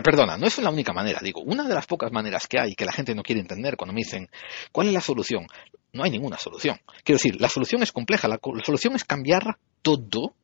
Perdona, no es la única manera, digo, una de las pocas maneras que hay que la gente no quiere entender cuando me dicen, ¿cuál es la solución? No hay ninguna solución. Quiero decir, la solución es compleja, la, solución es cambiar todo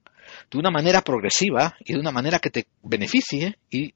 de una manera progresiva y de una manera que te beneficie y,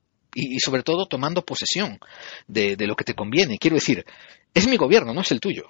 sobre todo tomando posesión de, de lo que te conviene. Quiero decir, es mi gobierno, no es el tuyo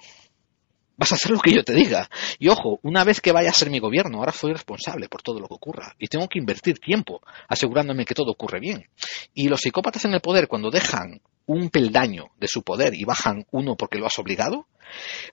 vas a hacer lo que yo te diga. Y ojo, una vez que vaya a ser mi gobierno, ahora soy responsable por todo lo que ocurra y tengo que invertir tiempo asegurándome que todo ocurre bien. Y los psicópatas en el poder, cuando dejan un peldaño de su poder y bajan uno porque lo has obligado,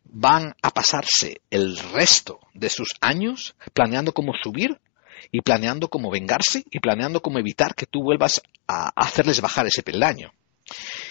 van a pasarse el resto de sus años planeando cómo subir y planeando cómo vengarse y planeando cómo evitar que tú vuelvas a hacerles bajar ese peldaño.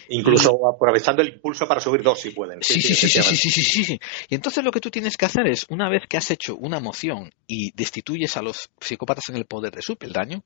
Incluso aprovechando el impulso para subir dos si pueden. Sí sí sí, sí sí sí, sí, Y entonces lo que tú tienes que hacer es, una vez que has hecho una moción y destituyes a los psicópatas en el poder de su peldaño,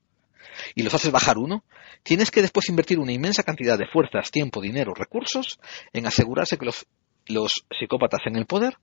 y los haces bajar uno, tienes que después invertir una inmensa cantidad de fuerzas, tiempo, dinero, recursos en asegurarse que los, los psicópatas en el poder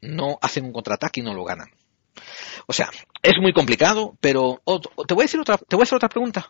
no hacen un contraataque y no lo ganan. O sea, es muy complicado, pero te voy a decir otra, te voy a hacer otra pregunta.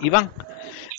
Iván,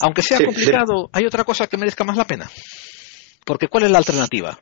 aunque sea complicado, ¿hay otra cosa que merezca más la pena? Porque ¿cuál es la alternativa?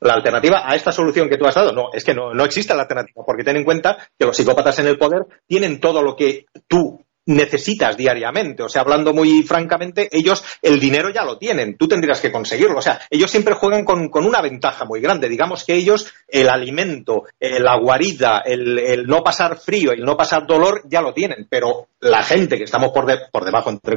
La alternativa a esta solución que tú has dado, no, es que no, no existe la alternativa, porque ten en cuenta que los psicópatas en el poder tienen todo lo que tú necesitas diariamente. O sea, hablando muy francamente, ellos el dinero ya lo tienen, tú tendrías que conseguirlo. O sea, ellos siempre juegan con, una ventaja muy grande. Digamos que ellos el alimento, eh, la guarida, el, no pasar frío, el no pasar dolor, ya lo tienen. Pero la gente que estamos por, por debajo, entre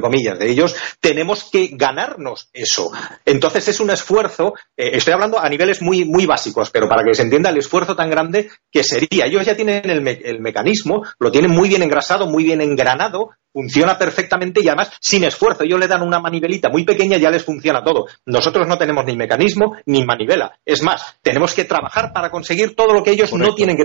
comillas, de ellos, tenemos que ganarnos eso. Entonces es un esfuerzo, eh, estoy hablando a niveles muy, muy básicos, pero para que se entienda el esfuerzo tan grande que sería. Ellos ya tienen el mecanismo, lo tienen muy bien engrasado, muy bien engranado funciona perfectamente y además sin esfuerzo. Ellos le dan una manivelita muy pequeña y ya les funciona todo. Nosotros no tenemos ni mecanismo ni manivela. Es más, tenemos que trabajar para conseguir todo lo que ellos no tienen que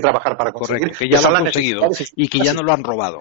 trabajar para conseguir. que ya lo han conseguido y que ya no lo han robado.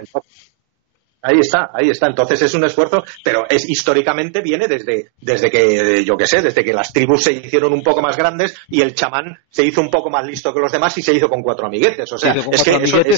Ahí está, ahí está. Entonces es un esfuerzo, pero es históricamente viene desde, desde que, yo qué sé, desde que las tribus se hicieron un poco más grandes y el chamán se hizo un poco más listo que los demás y se hizo con cuatro amiguetes. O sea, es que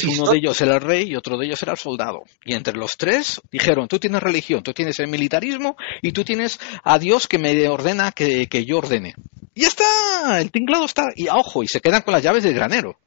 uno de ellos era el rey y otro de ellos era el soldado. Y entre los tres dijeron, tú tienes religión, tú tienes el militarismo y tú tienes a Dios que me ordena que, que yo ordene. Y ya está, el tinglado está, y ojo, y se quedan con las llaves del granero.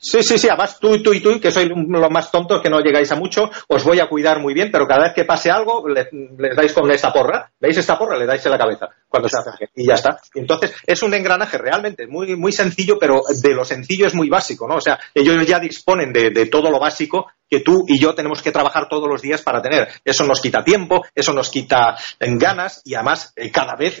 Sí, sí, sí, además tú, y tú y tú, que sois los más tontos, que no llegáis a mucho, os voy a cuidar muy bien, pero cada vez que pase algo, les, dais con esta porra, ¿veis esta porra? Le dais en la cabeza cuando se hace y ya está. Entonces, es un engranaje realmente muy, muy sencillo, pero de lo sencillo es muy básico, ¿no? O sea, ellos ya disponen de, todo lo básico que tú y yo tenemos que trabajar todos los días para tener. Eso nos quita tiempo, eso nos quita ganas y además eh, cada vez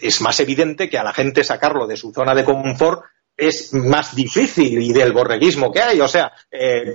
es más evidente que a la gente sacarlo de su zona de confort es más difícil y del borreguismo que hay. O sea, eh,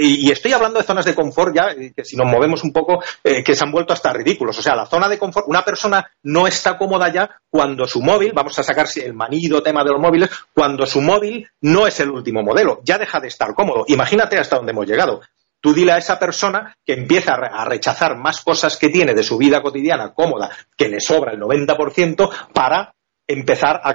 y estoy hablando de zonas de confort ya, que si nos movemos un poco, eh, que se han vuelto hasta ridículos. O sea, la zona de confort, una persona no está cómoda ya cuando su móvil, vamos a sacar el manido tema de los móviles, cuando su móvil no es el último modelo, ya deja de estar cómodo. Imagínate hasta dónde hemos llegado. Tú dile a esa persona que empieza a rechazar más cosas que tiene de su vida cotidiana cómoda, que le sobra el 90%, para empezar a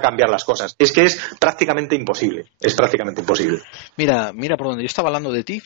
cambiar las cosas. Es que es prácticamente imposible. Es prácticamente imposible. Mira, mira por donde yo estaba hablando de ti.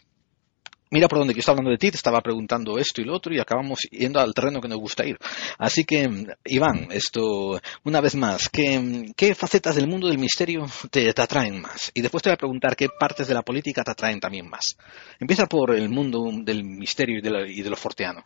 Mira por donde yo estaba hablando de ti, te estaba preguntando esto y lo otro y acabamos yendo al terreno que nos gusta ir. Así que, Iván, esto, una vez más, ¿qué, facetas del mundo del misterio te, atraen más? Y después te voy a preguntar qué partes de la política te atraen también más. Empieza por el mundo del misterio y de, y de lo forteano.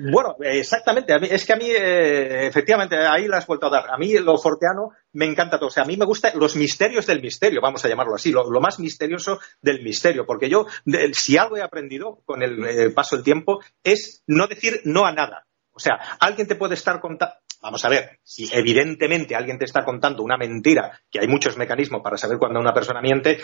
Bueno, exactamente. es que a mí, eh, efectivamente, ahí la has vuelto a dar. A mí lo forteano me encanta todo. O sea, a mí me gustan los misterios del misterio, vamos a llamarlo así, lo, más misterioso del misterio. Porque yo, si algo he aprendido con el eh, paso del tiempo, es no decir no a nada. O sea, alguien te puede estar contando. Vamos a ver, si evidentemente alguien te está contando una mentira, que hay muchos mecanismos para saber cuando una persona miente,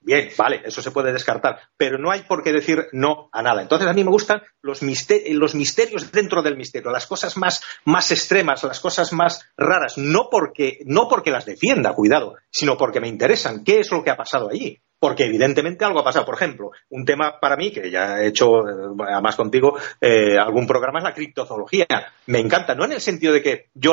bien, vale, eso se puede descartar, pero no hay por qué decir no a nada. Entonces a mí me gustan los, misterios dentro del misterio, las cosas más, más extremas, las cosas más raras, no porque, no porque las defienda, cuidado, sino porque me interesan. ¿Qué es lo que ha pasado allí? Porque evidentemente algo ha pasado. Por ejemplo, un tema para mí, que ya he hecho, eh, además contigo, eh, algún programa es la criptozoología. Me encanta, no en el sentido de que yo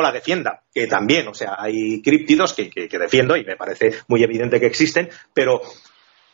la defienda, que también, o sea, hay críptidos que, que defiendo y me parece muy evidente que existen, pero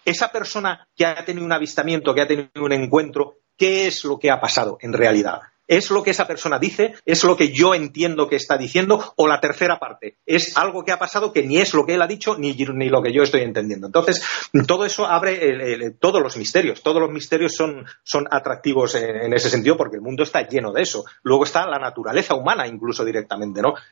esa persona que ha tenido un avistamiento, que ha tenido un encuentro, ¿qué es lo que ha pasado en realidad? ¿Es lo que esa persona dice? ¿Es lo que yo entiendo que está diciendo? ¿O la tercera parte? ¿Es algo que ha pasado que ni es lo que él ha dicho ni, ni lo que yo estoy entendiendo? Entonces, todo eso abre todos los misterios. Todos los misterios son, son atractivos en, ese sentido porque el mundo está lleno de eso. Luego está la naturaleza humana incluso directamente, ¿no?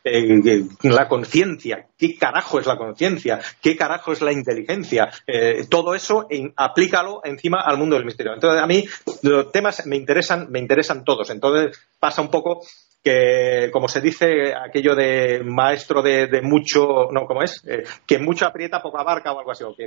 Eh, la conciencia. ¿Qué carajo es la conciencia? ¿Qué carajo es la inteligencia? Eh, todo eso aplícalo encima al mundo del misterio. Entonces, a mí los temas me interesan, me interesan todos. Entonces, pasa un poco que, como se dice, aquello de maestro de, mucho, no, ¿cómo es? Eh, que mucho aprieta, poco abarca o algo así, o que,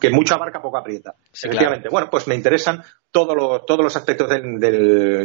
que, mucho abarca, poco aprieta. Efectivamente. Bueno, pues me interesan todos los aspectos del,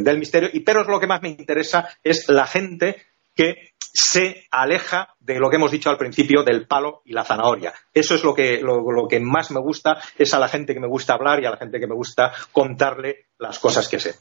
del, misterio, y pero lo que más me interesa es la gente que se aleja de lo que hemos dicho al principio del palo y la zanahoria. Eso es lo que, lo que más me gusta, es a la gente que me gusta hablar y a la gente que me gusta contarle las cosas que sé.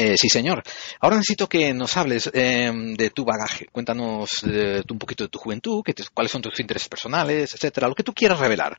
Eh, sí, señor. Ahora necesito que nos hables em, de tu bagaje. Cuéntanos un poquito de tu juventud, cuáles son tus intereses personales, etcétera, lo que tú quieras revelar.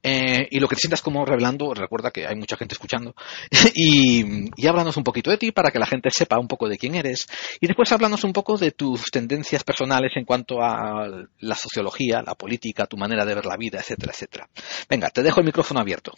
Eh, y lo que te sientas como revelando, recuerda que hay mucha gente escuchando. y, y háblanos un poquito de ti para que la gente sepa un poco de quién eres. Y después háblanos un poco de tus tendencias personales en cuanto a la sociología, la política, tu manera de ver la vida, etcétera, etcétera. Venga, te dejo el micrófono abierto.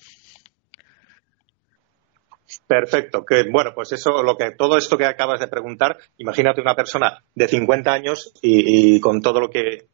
Perfecto. Que, bueno, pues eso, lo que, todo esto que acabas de preguntar, imagínate una persona de 50 años y, con todo lo que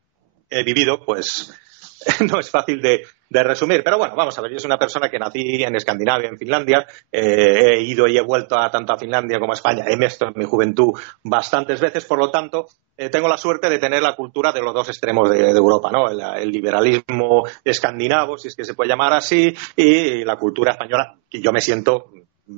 he vivido, pues no es fácil de, resumir. Pero bueno, vamos a ver, yo soy una persona que nací en Escandinavia, en Finlandia, eh, he ido y he vuelto a, tanto a Finlandia como a España, he visto en mi juventud bastantes veces, por lo tanto, eh, tengo la suerte de tener la cultura de los dos extremos de, Europa, ¿no? el, liberalismo escandinavo, si es que se puede llamar así, y la cultura española, que yo me siento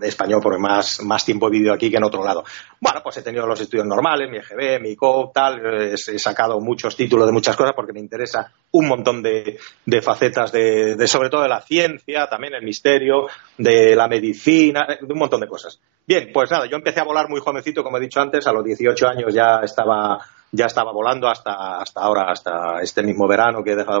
español porque más, más tiempo he vivido aquí que en otro lado. Bueno, pues he tenido los estudios normales, mi EGB, mi COP, tal, he, sacado muchos títulos de muchas cosas porque me interesa un montón de, de facetas de, sobre todo de la ciencia, también el misterio, de la medicina, de un montón de cosas. Bien, pues nada, yo empecé a volar muy jovencito, como he dicho antes, a los 18 años ya estaba ya estaba volando hasta, hasta ahora, hasta este mismo verano que he dejado de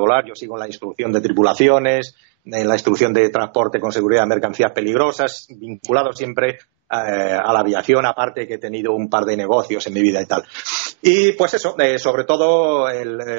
volar. Yo sigo en la instrucción de tripulaciones, en la instrucción de transporte con seguridad de mercancías peligrosas, vinculado siempre a la aviación, aparte que he tenido un par de negocios en mi vida y tal. Y pues eso, sobre todo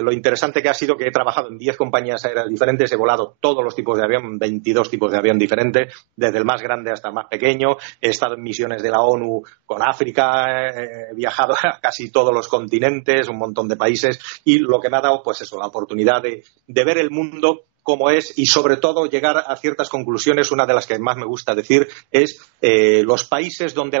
lo interesante que ha sido que he trabajado en 10 compañías aéreas diferentes, he volado todos los tipos de avión, 22 tipos de avión diferentes, desde el más grande hasta el más pequeño, he estado en misiones de la ONU con África, he viajado a casi todos los continentes, un montón de países y lo que me ha dado pues eso, la oportunidad de, ver el mundo como es y sobre todo llegar a ciertas conclusiones. Una de las que más me gusta decir es eh, los países donde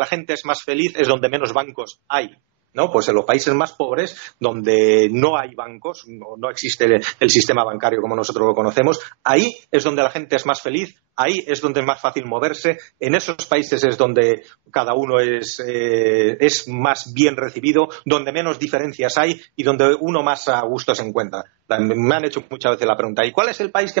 la gente es más feliz es donde menos bancos hay. ¿No? Pues en los países más pobres, donde no hay bancos, no, existe el, sistema bancario como nosotros lo conocemos, ahí es donde la gente es más feliz, ahí es donde es más fácil moverse, en esos países es donde cada uno es, eh, es más bien recibido, donde menos diferencias hay y donde uno más a gusto se encuentra. Me han hecho muchas veces la pregunta, ¿y cuál es el país que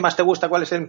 más te gusta? ¿Cuál es el...?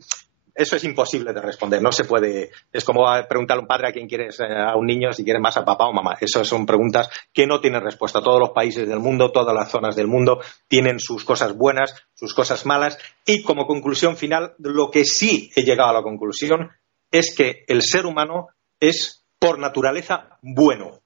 Eso es imposible de responder. No se puede. Es como preguntarle a un padre a quién quieres, eh, a un niño, si quiere más a papá o mamá. Esas son preguntas que no tienen respuesta. Todos los países del mundo, todas las zonas del mundo tienen sus cosas buenas, sus cosas malas. Y como conclusión final, lo que sí he llegado a la conclusión es que el ser humano es por naturaleza bueno.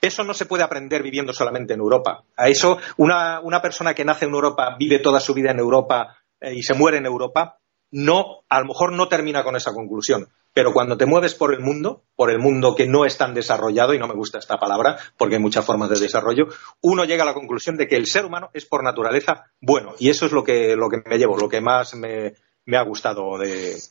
Eso no se puede aprender viviendo solamente en Europa. A eso, una, persona que nace en Europa, vive toda su vida en Europa eh, y se muere en Europa, no, a lo mejor no termina con esa conclusión. Pero cuando te mueves por el mundo, por el mundo que no es tan desarrollado, y no me gusta esta palabra porque hay muchas formas de desarrollo, uno llega a la conclusión de que el ser humano es por naturaleza bueno. Y eso es lo que, lo que me llevo, lo que más me, ha gustado de,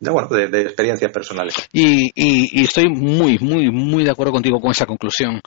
bueno, de, experiencias personales. Y, estoy muy, muy, muy de acuerdo contigo con esa conclusión.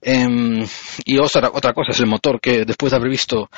Em, y otra, otra cosa es el motor, que después de haber visto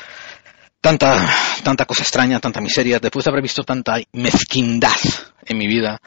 tanta, tanta cosa extraña, tanta miseria, después de haber visto tanta mezquindad en mi vida,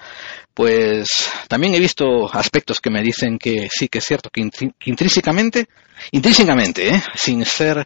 pues también he visto aspectos que me dicen que sí que es cierto, que, intrínsecamente, intrínsecamente, ¿eh? sin ser,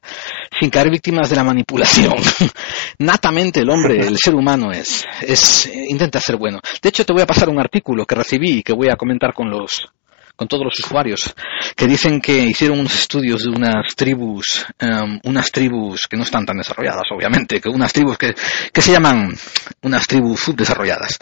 sin caer víctimas de la manipulación, natamente el hombre, el ser humano es, es, intenta ser bueno. De hecho, te voy a pasar un artículo que recibí y que voy a comentar con los, con todos los usuarios, que dicen que hicieron unos estudios de unas tribus, em, unas tribus que no están tan desarrolladas, obviamente, que unas tribus que, que se llaman unas tribus subdesarrolladas,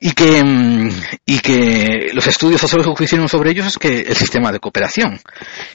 y que, em, y que los estudios sociológicos que hicieron sobre ellos es que el sistema de cooperación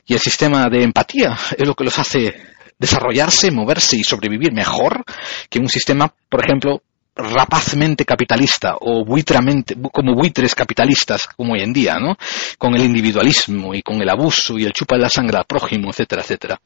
y el sistema de empatía es lo que los hace desarrollarse, moverse y sobrevivir mejor que un sistema, por ejemplo, rapazmente capitalista o buitramente, como buitres capitalistas como hoy en día, ¿no? Con el individualismo y con el abuso y el chupa de la sangre al prójimo, etcétera, etcétera.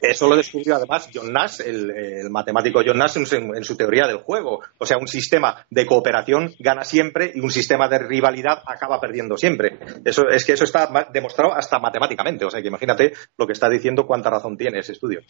Eso lo descubrió además John Nash, el, matemático John Nash, en, su teoría del juego. O sea, un sistema de cooperación gana siempre y un sistema de rivalidad acaba perdiendo siempre. Eso, es que eso está demostrado hasta matemáticamente. O sea, que imagínate lo que está diciendo, cuánta razón tiene ese estudio.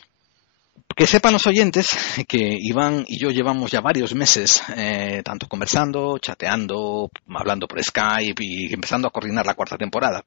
Que sepan los oyentes que Iván y yo llevamos ya varios meses eh, tanto conversando, chateando, hablando por Skype y empezando a coordinar la cuarta temporada.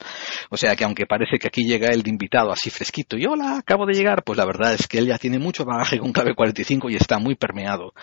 O sea que aunque parece que aquí llega el de invitado así fresquito y hola, acabo de llegar, pues la verdad es que él ya tiene mucho bagaje con clave 45 y está muy permeado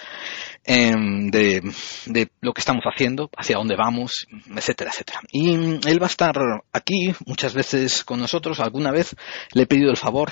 em, de, de, lo que estamos haciendo, hacia dónde vamos, etcétera, etcétera. Y él va a estar aquí muchas veces con nosotros. Alguna vez le he pedido el favor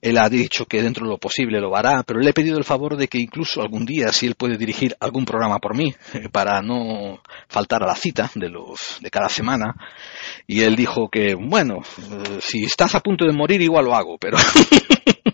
él ha dicho que dentro de lo posible lo hará, pero le he pedido el favor de que incluso algún día, si él puede dirigir algún programa por mí, eh, para no faltar a la cita de, los, de cada semana, y él dijo que, bueno, eh, si estás a punto de morir igual lo hago, pero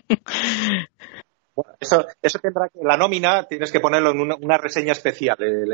Bueno, eso, eso tendrá que, la nómina tienes que ponerlo en una, reseña especial, de,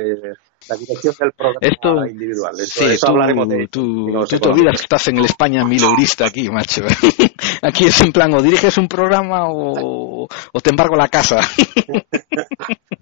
la dirección del programa individual. sí, tú, hablaremos de. Tú, tú te olvidas que estás en el España mileurista aquí, macho. aquí es en plan, o diriges un programa o, o te embargo la casa.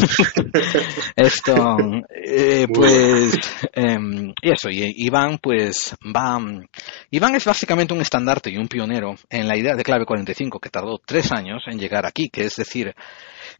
Esto, eh, pues, eh, y eso, y Iván, pues, va, Iván es básicamente un estandarte y un pionero en la idea de clave 45 que tardó tres años en llegar aquí, que es decir,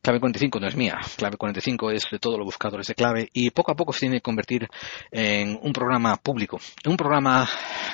Clave 45 no es mía, Clave 45 es de todos los buscadores de clave y poco a poco se tiene que convertir en un programa público, un programa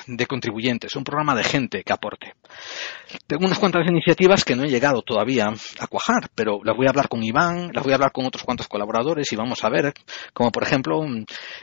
de contribuyentes, un programa de gente que aporte. Tengo unas cuantas iniciativas que no he llegado todavía a cuajar, pero las voy a hablar con Iván, las voy a hablar con otros cuantos colaboradores y vamos a ver, como por ejemplo,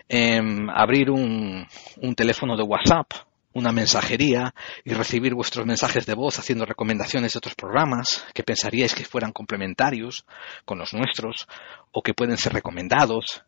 em, abrir un teléfono de WhatsApp una mensajería y recibir vuestros mensajes de voz haciendo recomendaciones de otros programas que pensaríais que fueran complementarios con los nuestros o que pueden ser recomendados.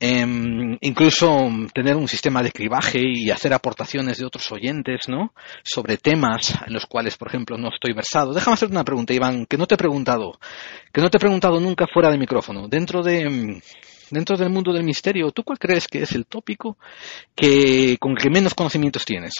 Em, incluso tener un sistema de cribaje y hacer aportaciones de otros oyentes, ¿no? Sobre temas en los cuales, por ejemplo, no estoy versado. Déjame hacerte una pregunta, Iván, que no te he preguntado, que no te he preguntado nunca fuera de micrófono. Dentro de em, dentro del mundo del misterio, ¿tú cuál crees que es el tópico que con el que menos conocimientos tienes?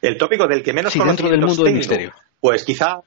El tópico del que menos sí, dentro del mundo del misterio. Pues quizá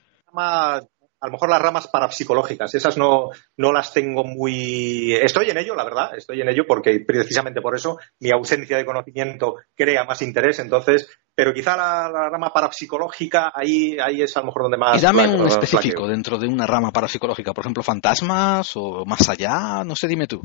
a lo mejor las ramas parapsicológicas, esas no, no las tengo muy... Estoy en ello, la verdad, estoy en ello porque precisamente por eso mi ausencia de conocimiento crea más interés, entonces, pero quizá la, rama parapsicológica ahí, ahí es a lo mejor donde más... Y dame un específico dentro de una rama parapsicológica, por ejemplo, fantasmas o más allá, no sé, dime tú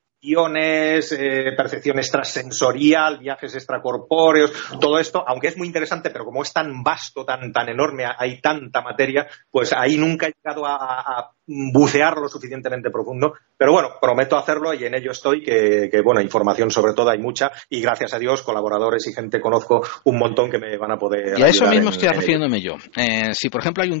eh, percepción extrasensorial, viajes extracorpóreos, todo esto, aunque es muy interesante, pero como es tan vasto, tan, tan enorme, hay tanta materia, pues ahí nunca he llegado a, bucear lo suficientemente profundo. Pero bueno, prometo hacerlo y en ello estoy, que, que, bueno, información sobre todo hay mucha y gracias a Dios, colaboradores y gente conozco un montón que me van a poder. Y a eso mismo estoy refiriéndome yo. Eh, si por ejemplo hay un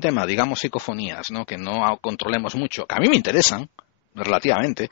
tema, digamos psicofonías, ¿no? que no controlemos mucho, que a mí me interesan, relativamente,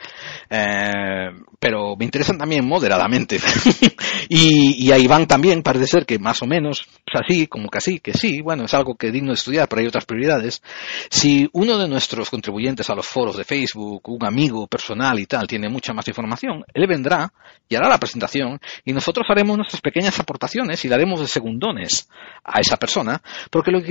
eh, pero me interesan también moderadamente. y, a Iván también parece ser que más o menos, así, como que así, que sí, bueno, es algo que digno de estudiar, pero hay otras prioridades. Si uno de nuestros contribuyentes a los foros de Facebook, un amigo personal y tal, tiene mucha más información, él vendrá y hará la presentación y nosotros haremos nuestras pequeñas aportaciones y daremos de segundones a esa persona, porque lo que es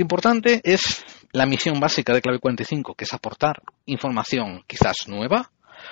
importante es la misión básica de Clave 45, que es aportar información quizás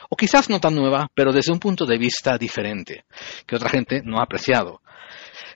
o quizás no tan nueva, pero desde un punto de vista diferente, que otra gente no ha apreciado.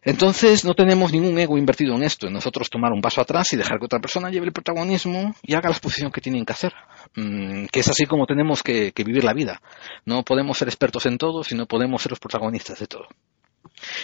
Entonces no tenemos ningún ego invertido en esto, en nosotros tomar un paso atrás y dejar que otra persona lleve el protagonismo y haga la exposición que tienen que hacer, mm, que es así como tenemos que, vivir la vida. No podemos ser expertos en todo, sino podemos ser los protagonistas de todo.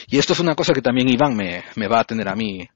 Y esto es una cosa que también Iván me va a tener a mí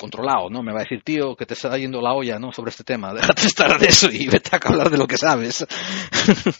controlado, ¿no? Me va a decir, tío, que te está yendo la olla, ¿no? Sobre este tema. Déjate estar de eso y vete a hablar de lo que sabes.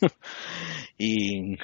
y...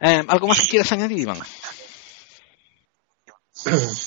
Eh, ¿Algo más que quieras añadir, Iván?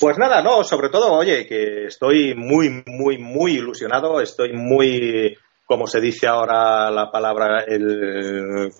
Pues nada, no, sobre todo, oye, que estoy muy, muy, muy ilusionado, estoy muy, como se dice ahora la palabra, el,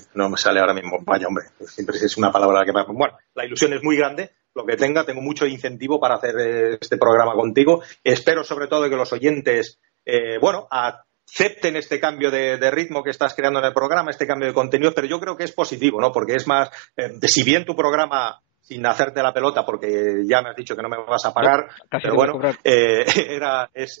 no me sale ahora mismo, vaya hombre, siempre es una palabra que me... Bueno, la ilusión es muy grande lo que tenga. Tengo mucho incentivo para hacer eh, este programa contigo. Espero sobre todo que los oyentes, eh, bueno, acepten este cambio de, ritmo que estás creando en el programa, este cambio de contenido, pero yo creo que es positivo, ¿no? Porque es más, eh, si bien tu programa sin hacerte la pelota porque ya me has dicho que no me vas a pagar, pero bueno, era, es,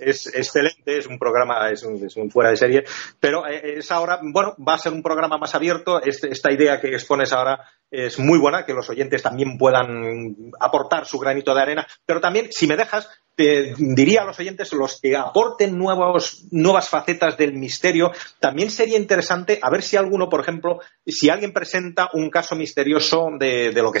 excelente, es un programa, es un, es un, fuera de serie, pero es ahora, bueno, va a ser un programa más abierto, esta idea que expones ahora es muy buena, que los oyentes también puedan aportar su granito de arena, pero también, si me dejas, te diría a los oyentes, los que aporten nuevos, nuevas facetas del misterio, también sería interesante a ver si alguno, por ejemplo, si alguien presenta un caso misterioso de, lo que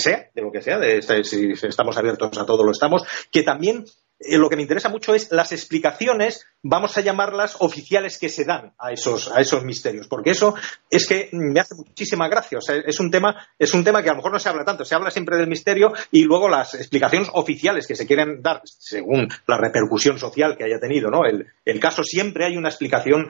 sea, de lo que sea, de, si estamos abiertos a todo lo estamos, que también eh, lo que me interesa mucho es las explicaciones, vamos a llamarlas oficiales que se dan a esos, a esos misterios, porque eso es que me hace muchísima gracia. O sea, es un tema, es un tema que a lo mejor no se habla tanto, se habla siempre del misterio y luego las explicaciones oficiales que se quieren dar según la repercusión social que haya tenido, ¿no? El, caso siempre hay una explicación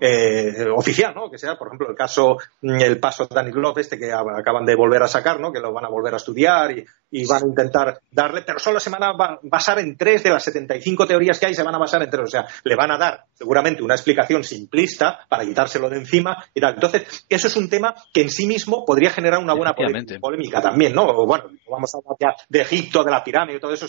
eh, oficial, ¿no? Que sea, por ejemplo, el caso, el paso Love, este que acaban de volver a sacar, ¿no? Que lo van a volver a estudiar y, y van a intentar darle, pero solo se van a basar en tres de las 75 teorías que hay, se van a basar en tres. O sea, le van a dar seguramente una explicación simplista para quitárselo de encima y tal. Entonces, eso es un tema que en sí mismo podría generar una buena polémica también, ¿no? Bueno, vamos a hablar ya de Egipto, de la pirámide y todo eso, o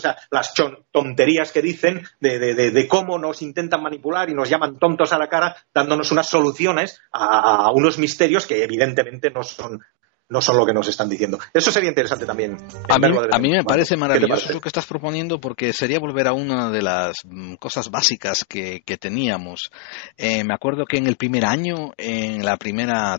sea, las tonterías que dicen de, de, cómo nos intentan manipular y nos llaman tontos a la cara, dándonos unas soluciones a, a unos misterios que evidentemente no son no son lo que nos están diciendo. Eso sería interesante también. A mí, me parece maravilloso lo que estás proponiendo porque sería volver a una de las mm, cosas básicas que, teníamos. Eh, me acuerdo que en el primer año, en la primera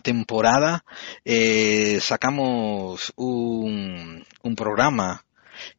temporada, eh, sacamos un, un programa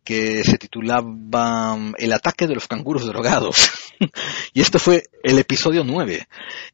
que se titulaba mm, El ataque de los canguros drogados. y esto fue el episodio 9.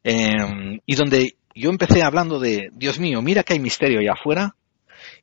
Eh, y donde yo empecé hablando de, Dios mío, mira que hay misterio allá afuera,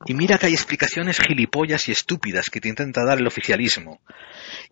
Y mira que hay explicaciones gilipollas y estúpidas que te intenta dar el oficialismo.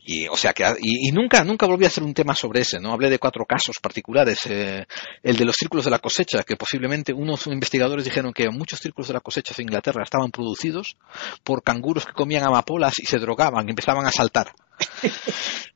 Y, o sea que, y, nunca, nunca volví a hacer un tema sobre ese, ¿no? Hablé de cuatro casos particulares. Eh, el de los círculos de la cosecha, que posiblemente unos investigadores dijeron que muchos círculos de la cosecha en Inglaterra estaban producidos por canguros que comían amapolas y se drogaban y empezaban a saltar.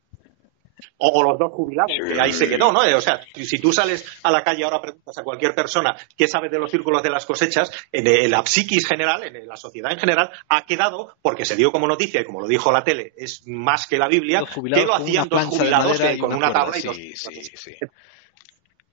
o, los dos jubilados, que ahí se quedó, ¿no? O sea, si tú sales a la calle ahora preguntas a cualquier persona qué sabe de los círculos de las cosechas, en, la psiquis general, en la sociedad en general, ha quedado, porque se dio como noticia y como lo dijo la tele, es más que la Biblia, que lo hacían dos jubilados con una tabla y dos.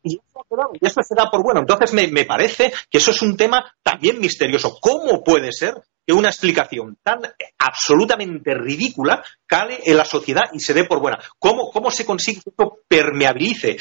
Y eso se da por bueno. Entonces me, me, parece que eso es un tema también misterioso. ¿Cómo puede ser que una explicación tan absolutamente ridícula cale en la sociedad y se dé por buena. ¿Cómo, cómo se consigue que esto permeabilice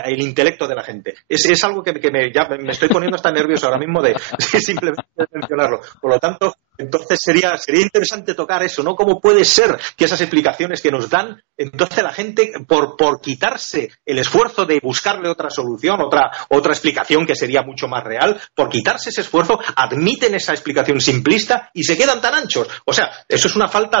el intelecto de la gente? Es, algo que, me, ya me estoy poniendo hasta nervioso ahora mismo de simplemente mencionarlo. Por lo tanto, entonces sería, sería interesante tocar eso, ¿no? ¿Cómo puede ser que esas explicaciones que nos dan, entonces la gente, por, por quitarse el esfuerzo de buscarle otra solución, otra, otra explicación que sería mucho más real, por quitarse ese esfuerzo, admiten esa explicación simplista y se quedan tan anchos? O sea, eso es una falta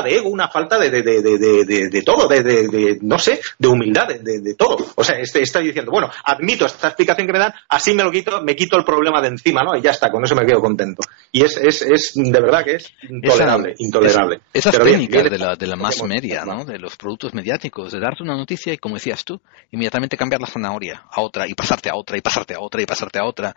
de ego, una falta de, de, de, de todo, de, no sé, de humildad, de, todo. O sea, este, está diciendo, bueno, admito esta explicación que me dan, así me lo quito, me quito el problema de encima, ¿no? Y ya está, con eso me quedo contento. Y es, es, es de verdad que es intolerable, esa, intolerable. Esa, esas técnicas de la, de la más media, ¿no? De los productos mediáticos, de darte una noticia y, como decías tú, inmediatamente cambiar la zanahoria a otra y pasarte a otra y pasarte a otra y pasarte a otra.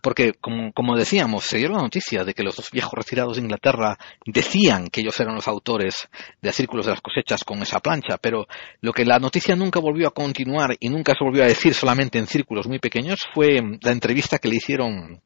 Porque, como, como decíamos, se dio la noticia de que los dos viejos retirados de Inglaterra decían que ellos eran los autores de Círculos de las Cosechas con esa plancha, pero lo que la noticia nunca volvió a continuar y nunca se volvió a decir solamente en círculos muy pequeños fue la entrevista que le hicieron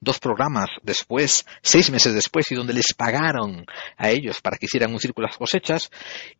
dos programas después, seis meses después, y donde les pagaron a ellos para que hicieran un círculo de las cosechas,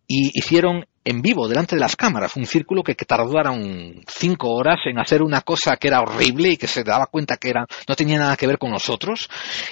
y hicieron en vivo, delante de las cámaras, un círculo que, tardaron cinco horas en hacer una cosa que era horrible y que se daba cuenta que era, no tenía nada que ver con nosotros,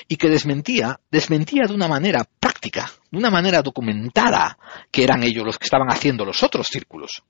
y que desmentía, desmentía de una manera práctica, de una manera documentada, que eran ellos los que estaban haciendo los otros círculos.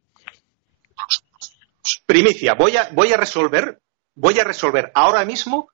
Primicia, voy a, voy a resolver, voy a resolver ahora mismo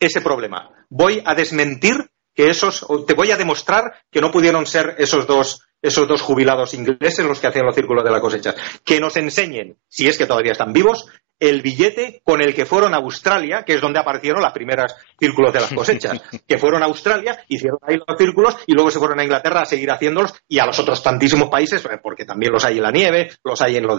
ese problema. Voy a desmentir que esos, te voy a demostrar que no pudieron ser esos dos, esos dos jubilados ingleses los que hacían los círculos de la cosecha. Que nos enseñen, si es que todavía están vivos, el billete con el que fueron a Australia, que es donde aparecieron las primeras círculos de las cosechas, que fueron a Australia, hicieron ahí los círculos y luego se fueron a Inglaterra a seguir haciéndolos y a los otros tantísimos países, eh, porque también los hay en la nieve, los hay en los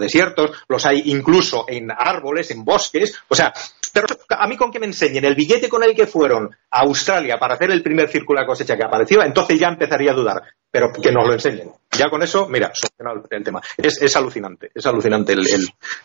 desiertos, los hay incluso en árboles, en bosques, o sea, pero a mí con que me enseñen el billete con el que fueron a Australia para hacer el primer círculo de cosecha que apareció, entonces ya empezaría a dudar, pero que nos lo enseñen. Ya con eso, mira, solucionado el tema. Es, alucinante, es alucinante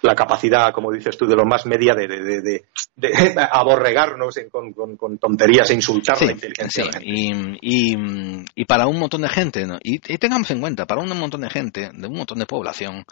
la capacidad, como dices tú, de lo más media de, aborregarnos con, tonterías e insultar la inteligencia. Y, para un montón de gente, y, tengamos en cuenta, para un montón de gente, de un montón de población,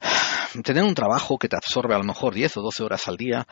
tener un trabajo que te absorbe a lo mejor 10 o 12 horas al día,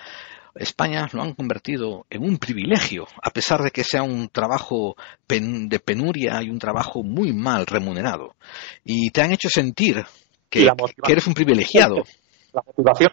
España lo han convertido en un privilegio, a pesar de que sea un trabajo de penuria y un trabajo muy mal remunerado. Y te han hecho sentir que, eres un privilegiado. La motivación.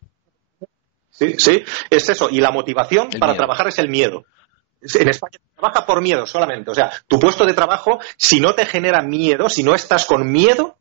Sí, sí, es eso. Y la motivación para trabajar es el miedo. En España se trabaja por miedo solamente. O sea, tu puesto de trabajo, si no te genera miedo, si no estás con miedo,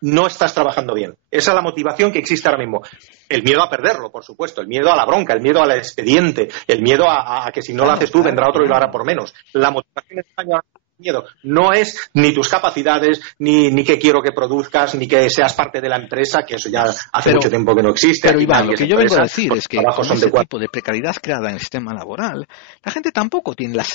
no estás trabajando bien. Esa es la motivación que existe ahora mismo. El miedo a perderlo, por supuesto, el miedo a la bronca, el miedo al expediente, el miedo a, que si no lo haces tú vendrá otro y lo hará por menos. La motivación en España miedo. No es ni tus capacidades, ni, ni que quiero que produzcas, ni que seas parte de la empresa, que eso ya hace mucho tiempo que no existe. Pero Iván, lo que yo vengo a decir es que con ese tipo de precariedad creada en el sistema laboral, la gente tampoco tiene las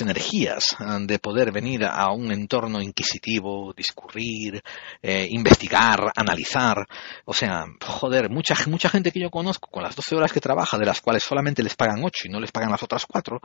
energías ah, de poder venir a un entorno inquisitivo, discurrir, eh, investigar, analizar. O sea, joder, mucha, mucha gente que yo conozco con las 12 horas que trabaja, de las cuales solamente les pagan 8 y no les pagan las otras 4,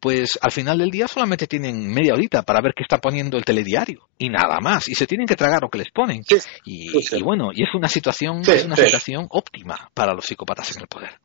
pues al final del día solamente tienen media horita para ver qué está poniendo el telediario y nada más y se tienen que tragar lo que les ponen. Y, bueno y es una situación es una situación óptima para los psicópatas en el poder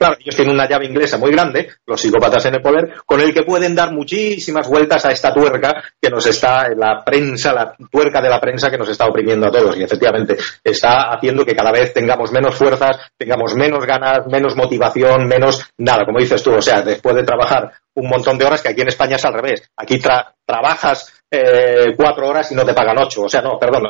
Claro, ellos tienen una llave inglesa muy grande, los psicópatas en el poder, con el que pueden dar muchísimas vueltas a esta tuerca que nos está, la prensa, la tuerca de la prensa que nos está oprimiendo a todos. Y efectivamente está haciendo que cada vez tengamos menos fuerzas, tengamos menos ganas, menos motivación, menos nada, como dices tú. O sea, después de trabajar un montón de horas, que aquí en España es al revés. Aquí trabajas eh, cuatro horas y no te pagan ocho. O sea, no, perdón,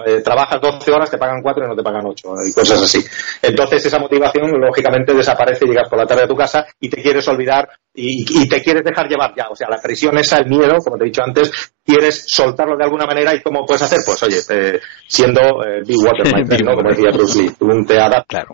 eh, trabajas doce horas, te pagan cuatro y no te pagan ocho. Y cosas así. Entonces esa motivación lógicamente desaparece, llegas por la tarde a tu casa y te quieres olvidar y, te quieres dejar llevar ya. O sea, la presión esa, el miedo, como te he dicho antes, quieres soltarlo de alguna manera y ¿cómo puedes hacer? Pues oye, eh, siendo Big Water, ¿no? como decía Bruce Lee, tú te adaptas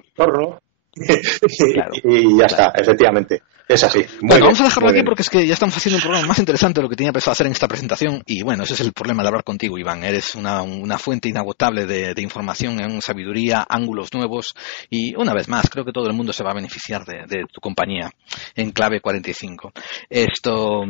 claro. y ya está, efectivamente. Es así. bueno, vamos a dejarlo aquí porque es que ya estamos haciendo un programa más interesante de lo que tenía pensado hacer en esta presentación. Y bueno, ese es el problema de hablar contigo, Iván. Eres una, fuente inagotable de, información, en sabiduría, ángulos nuevos. Y una vez más, creo que todo el mundo se va a beneficiar de, tu compañía en clave 45. Esto,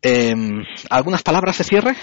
em, ¿algunas palabras de cierre?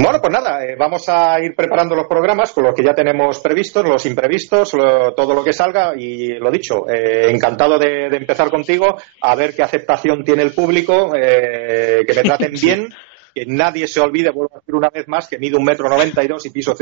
Bueno, pues nada, eh, vamos a ir preparando los programas con los que ya tenemos previstos, los imprevistos, todo lo que salga y lo dicho, eh, encantado de, empezar contigo, a ver qué aceptación tiene el público, eh, que me traten bien. Que nadie se olvide, vuelvo a decir una vez más, que mide un metro noventa y dos y piso,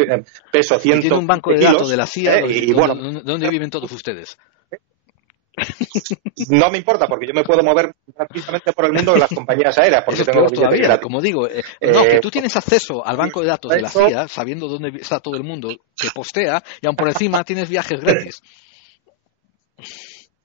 peso ciento. Tiene un banco de datos de la CIA. y, bueno, ¿dónde viven todos ustedes? No me importa porque yo me puedo mover rápidamente por el mundo de las compañías aéreas. Porque tengo todavía, como digo, eh, no, que tú tienes acceso al banco de datos de la CIA sabiendo dónde está todo el mundo que postea y aún por encima tienes viajes gratis.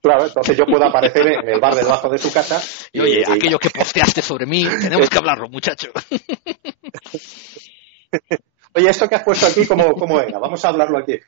Claro, entonces yo puedo aparecer en el bar debajo de su casa. Y, oye, aquello que posteaste sobre mí, tenemos que hablarlo, muchacho. oye, esto que has puesto aquí, ¿cómo, cómo era? Vamos a hablarlo aquí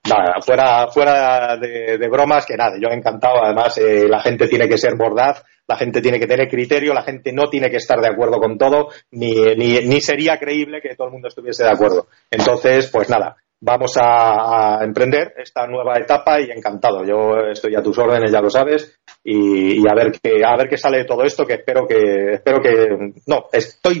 nada, fuera, fuera de, bromas, que nada, yo encantado. Además, eh, la gente tiene que ser bordaz, la gente tiene que tener criterio, la gente no tiene que estar de acuerdo con todo, ni, ni, ni sería creíble que todo el mundo estuviese de acuerdo. Entonces, pues nada, vamos a, emprender esta nueva etapa y encantado. Yo estoy a tus órdenes, ya lo sabes, y, a ver qué a ver qué sale de todo esto, que espero que espero que no, estoy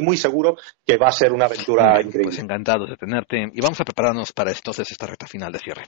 muy seguro que va a ser una aventura pues increíble. Pues encantado de tenerte y vamos a prepararnos para entonces esta recta final de cierre.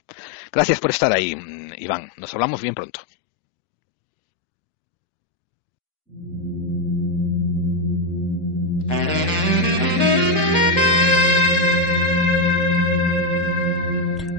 Gracias por estar ahí, Iván. Nos hablamos bien pronto.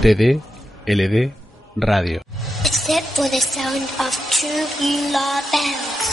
TD, LD, radio. Except for the sound of true blue law bells.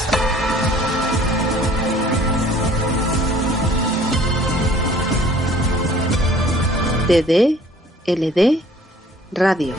TD, LD, radio.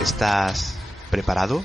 ¿Estás preparado?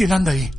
¿Quién anda ahí?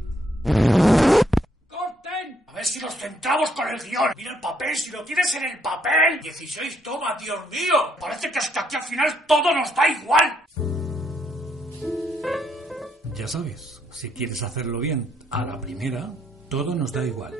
¡Corten! A ver si nos centramos con el guion. Mira el papel, si lo tienes en el papel. 16 toma, Dios mío. Parece que hasta aquí al final todo nos da igual. Ya sabes, si quieres hacerlo bien a la primera, todo nos da igual.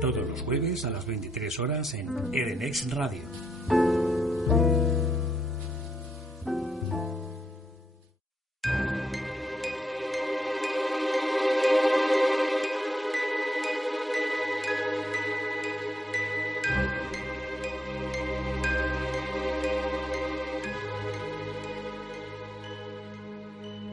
Todos los jueves a las 23 horas en Edenex Radio.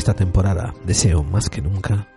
Esta temporada deseo más que nunca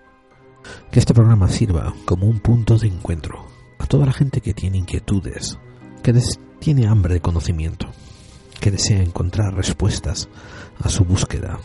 que este programa sirva como un punto de encuentro a toda la gente que tiene inquietudes, que tiene hambre de conocimiento, que desea encontrar respuestas a su búsqueda,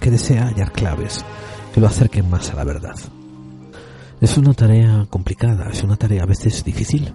que desea hallar claves que lo acerquen más a la verdad. Es una tarea complicada, es una tarea a veces difícil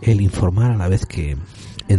el informar a la vez que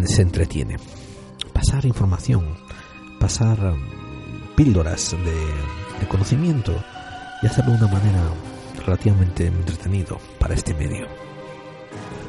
se entretiene. Pasar información, pasar um, píldoras de, conocimiento y hacerlo de una manera relativamente entretenido para este medio.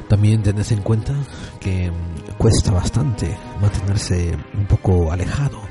También tened en cuenta que um, cuesta bastante mantenerse un poco alejado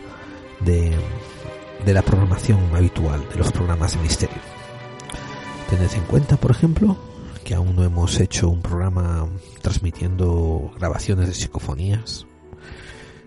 de, de la programación habitual de los programas de misterio Tened en cuenta, por ejemplo, que aún no hemos hecho un programa transmitiendo grabaciones de psicofonías.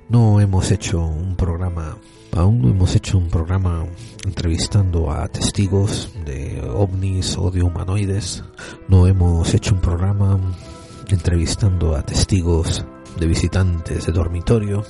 No hemos hecho un programa, aún no hemos hecho un programa entrevistando a testigos de ovnis o de humanoides. No hemos hecho un programa entrevistando a testigos de visitantes de dormitorio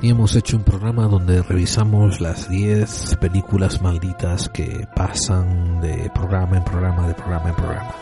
y hemos hecho un programa donde revisamos las 10 películas malditas que pasan de programa en programa, de programa en programa.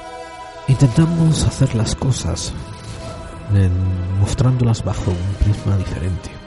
Intentamos hacer las cosas mostrándolas bajo un prisma diferente.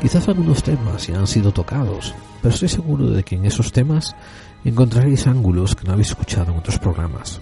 Quizás algunos temas ya han sido tocados, pero estoy seguro de que en esos temas encontraréis ángulos que no habéis escuchado en otros programas.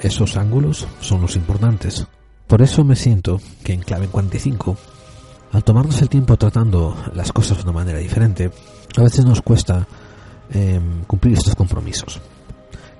Esos ángulos son los importantes. Por eso me siento que en Clave 45 al tomarnos el tiempo tratando las cosas de una manera diferente, a veces nos cuesta em, cumplir estos compromisos.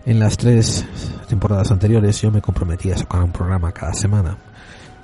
En las tres temporadas anteriores yo me comprometí a sacar un programa cada semana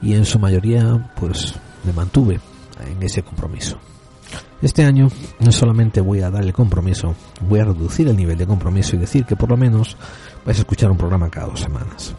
y en su mayoría pues me mantuve en ese compromiso. Este año no solamente voy a dar el compromiso, voy a reducir el nivel de compromiso y decir que por lo menos vais a escuchar un programa cada dos semanas.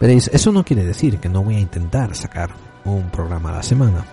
Veréis, eso no quiere decir que no voy a intentar sacar un programa a la semana.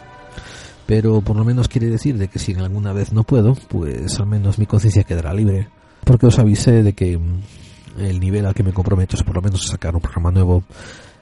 Pero por lo menos quiere decir de que si alguna vez no puedo, pues al menos mi conciencia quedará libre. Porque os avisé de que mm, el nivel al que me comprometo es por lo menos sacar un programa nuevo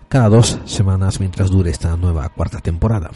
cada dos semanas mientras dure esta nueva cuarta temporada.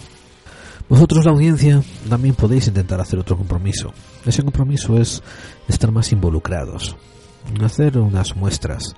Vosotros, la audiencia, también podéis intentar hacer otro compromiso. Ese compromiso es estar más involucrados, hacer unas muestras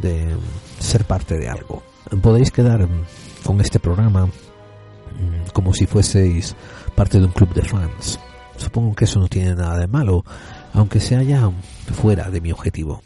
de ser parte de algo. Podéis quedar con este programa Mm, como si fueseis parte de un club de fans. Supongo que eso no tiene nada de malo, aunque sea ya fuera de mi objetivo.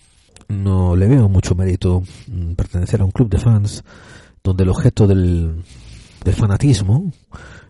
No le veo mucho mérito mm, pertenecer a un club de fans donde el objeto del, del fanatismo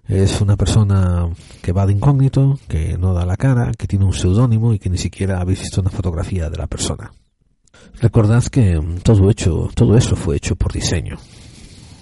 es una persona que va de incógnito, que no da la cara, que tiene un seudónimo y que ni siquiera habéis visto una fotografía de la persona. Recordad que todo hecho, todo eso fue hecho por diseño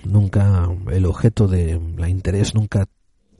nunca el objeto de la interés nunca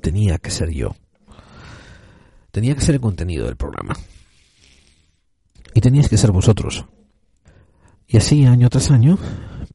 tenía que ser yo. Tenía que ser el contenido del programa. Y teníais que ser vosotros. Y así año tras año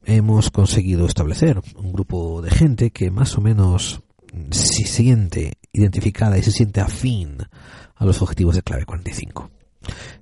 hemos conseguido establecer un grupo de gente que más o menos se siente identificada y se siente afín a los objetivos de clave 45.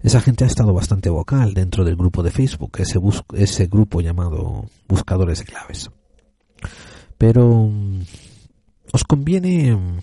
Esa gente ha estado bastante vocal dentro del grupo de Facebook, ese, ese grupo llamado Buscadores de Claves. Pero mm, os conviene mm,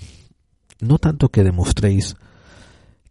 no tanto que demostréis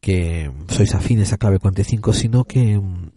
que sois afines a clave 45, sino que mm,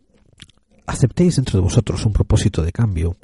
aceptéis dentro de vosotros un propósito de cambio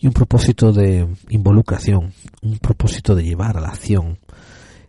y un propósito de involucración, un propósito de llevar a la acción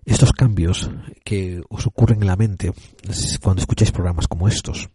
estos cambios que os ocurren en la mente cuando escucháis programas como estos.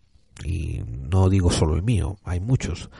Y no digo solo el mío, hay muchos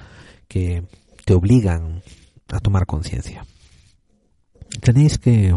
que te obligan a tomar conciencia tenéis que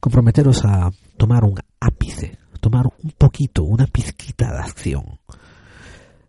comprometeros a tomar un ápice, tomar un poquito, una pizquita de acción.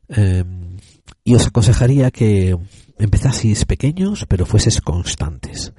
Em, y os aconsejaría que empezaseis pequeños, pero fueseis constantes.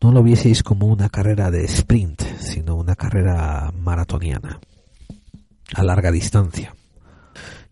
No lo vieseis como una carrera de sprint, sino una carrera maratoniana, a larga distancia.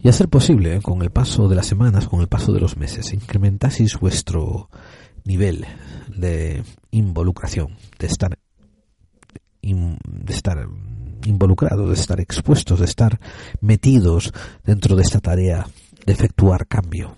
Y a ser posible, con el paso de las semanas, con el paso de los meses, incrementaseis vuestro nivel de involucración, de estar, de estar involucrados, de estar expuestos, de estar metidos dentro de esta tarea de efectuar cambio.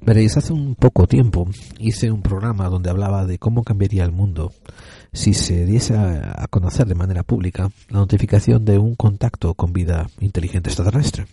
Veréis, hace un poco tiempo hice un programa donde hablaba de cómo cambiaría el mundo si se diese a conocer de manera pública la notificación de un contacto con vida inteligente extraterrestre.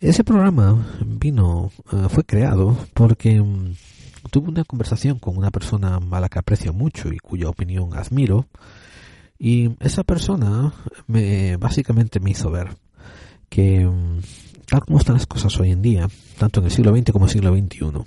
Ese programa vino, eh, fue creado porque mm, tuve una conversación con una persona a la que aprecio mucho y cuya opinión admiro, y esa persona me básicamente me hizo ver que, mm, tal como están las cosas hoy en día, tanto en el siglo XX como en el siglo XXI,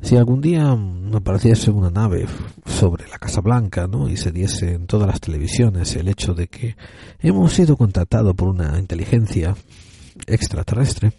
si algún día apareciese una nave sobre la Casa Blanca ¿no? y se diese en todas las televisiones el hecho de que hemos sido contactados por una inteligencia extraterrestre,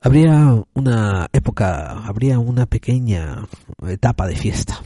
habría una época, habría una pequeña etapa de fiesta,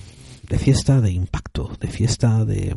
de fiesta de impacto, de fiesta de,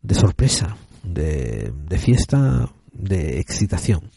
de sorpresa, de, de fiesta de excitación.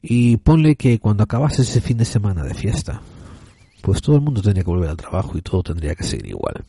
Y ponle que cuando acabase ese fin de semana de fiesta, pues todo el mundo tendría que volver al trabajo y todo tendría que seguir igual.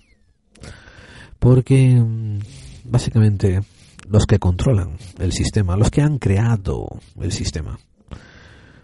Porque mm, básicamente los que controlan el sistema, los que han creado el sistema,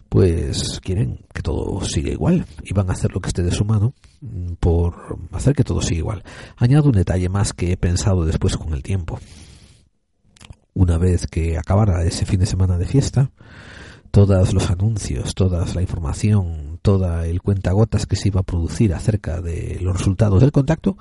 pues quieren que todo siga igual y van a hacer lo que esté de su mano mm, por hacer que todo siga igual. Añado un detalle más que he pensado después con el tiempo. Una vez que acabara ese fin de semana de fiesta, todos los anuncios, toda la información, toda el cuentagotas que se iba a producir acerca de los resultados del contacto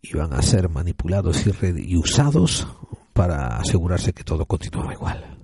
iban a ser manipulados y, usados para asegurarse que todo continuaba igual.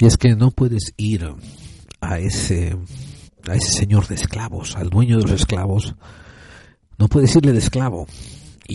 Y es que no puedes ir a ese a ese señor de esclavos, al dueño de los esclavos, no puedes irle de esclavo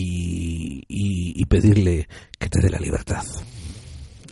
y, pedirle que te dé la libertad.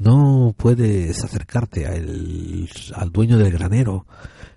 No puedes acercarte al, al dueño del granero,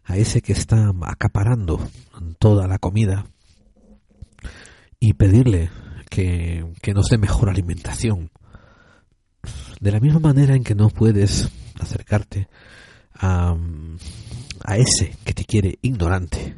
a ese que está acaparando toda la comida y pedirle que, que, nos dé mejor alimentación. De la misma manera en que no puedes acercarte a, a ese que te quiere ignorante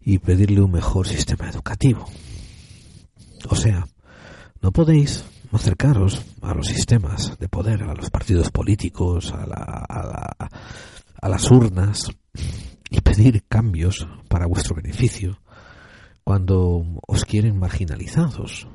y pedirle un mejor sistema educativo. O sea, no podéis acercaros a los sistemas de poder, a los partidos políticos, a, la, a, las urnas y pedir cambios para vuestro beneficio cuando os quieren marginalizados,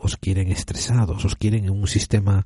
os quieren estresados, os quieren en un sistema,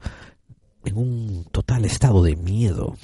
en un total estado de miedo,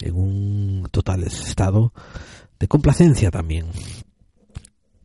en un total estado de complacencia también.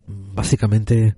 Básicamente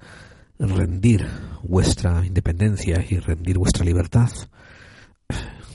rendir vuestra independencia y rendir vuestra libertad,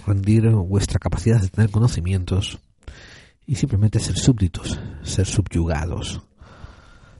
rendir vuestra capacidad de tener conocimientos y simplemente ser súbditos, ser subyugados,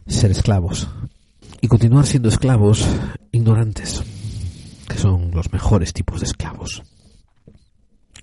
ser esclavos y continuar siendo esclavos ignorantes, que son los mejores tipos de esclavos.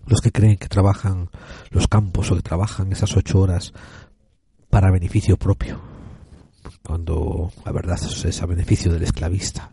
Los que creen que trabajan los campos o que trabajan esas ocho horas para beneficio propio, cuando la verdad es a beneficio del esclavista.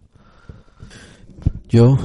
Yo,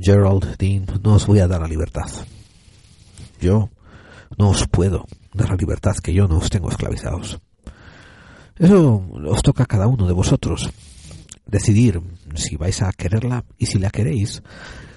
Gerald Dean, no os voy a dar la libertad. Yo no os puedo dar la libertad que yo no os tengo esclavizados. Eso os toca a cada uno de vosotros. Decidir si vais a quererla y si la queréis,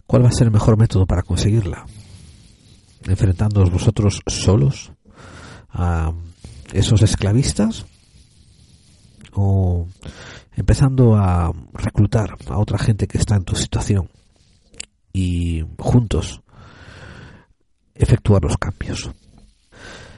cuál va a ser el mejor método para conseguirla. Enfrentándoos vosotros solos a esos esclavistas o empezando a reclutar a otra gente que está en tu situación y juntos efectuar los cambios.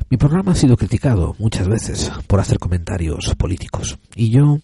Mi programa ha sido criticado muchas veces por hacer comentarios políticos y yo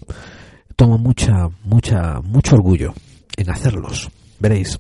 tomo mucha, mucha, mucho orgullo en hacerlos. Veréis,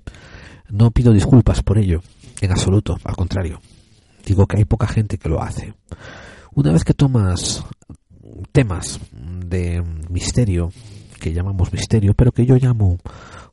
no pido disculpas por ello, en absoluto, al contrario. Digo que hay poca gente que lo hace. Una vez que tomas temas de misterio, que llamamos misterio, pero que yo llamo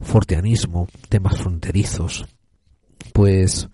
forteanismo, temas fronterizos, pues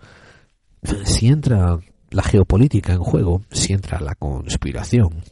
si entra la geopolítica en juego, si entra la conspiración,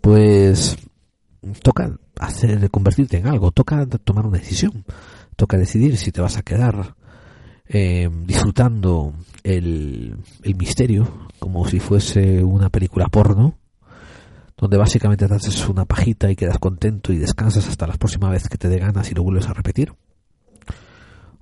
pues toca hacer convertirte en algo, toca tomar una decisión, toca decidir si te vas a quedar eh, disfrutando el, el misterio como si fuese una película porno donde básicamente te haces una pajita y quedas contento y descansas hasta la próxima vez que te dé ganas y lo vuelves a repetir.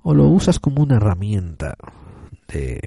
O lo usas como una herramienta de,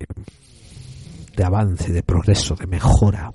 de avance, de progreso, de mejora.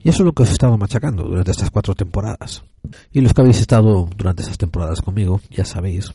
Y eso es lo que os he estado machacando durante estas cuatro temporadas. Y los que habéis estado durante esas temporadas conmigo, ya sabéis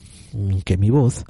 que mi voz,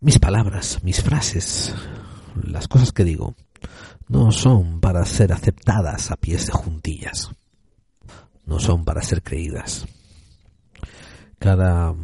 mis palabras, mis frases, las cosas que digo, no son para ser aceptadas a pies de juntillas, no son para ser creídas. Cada,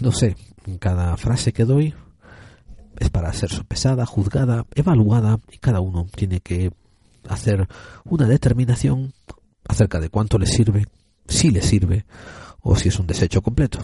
no sé, cada frase que doy es para ser sopesada, juzgada, evaluada y cada uno tiene que hacer una determinación acerca de cuánto le sirve, si le sirve o si es un desecho completo.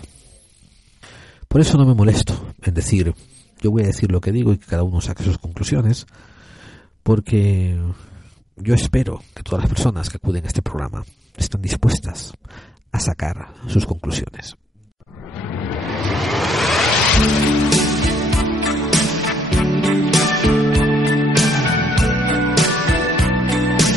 Por eso no me molesto en decir, yo voy a decir lo que digo y que cada uno saque sus conclusiones, porque yo espero que todas las personas que acuden a este programa estén dispuestas a sacar sus conclusiones.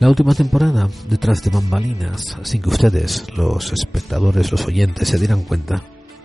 La última temporada, detrás de bambalinas, sin que ustedes, los espectadores, los oyentes, se dieran cuenta,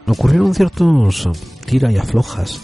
ocurrieron ciertos tira y aflojas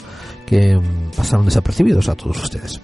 que pasaron desapercibidos a todos ustedes.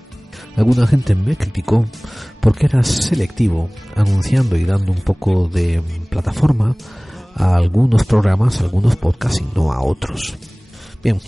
Alguna gente me criticó porque era selectivo, anunciando y dando un poco de plataforma a algunos programas, a algunos podcasts y no a otros. Bien,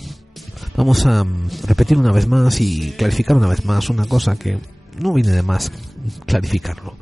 vamos a repetir una vez más y clarificar una vez más una cosa que no viene de más clarificarlo.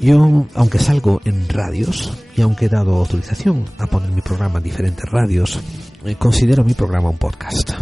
Yo, aunque salgo en radios y aunque he dado autorización a poner mi programa en diferentes radios, eh, considero mi programa un podcast.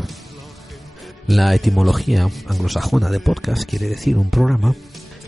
La etimología anglosajona de podcast quiere decir un programa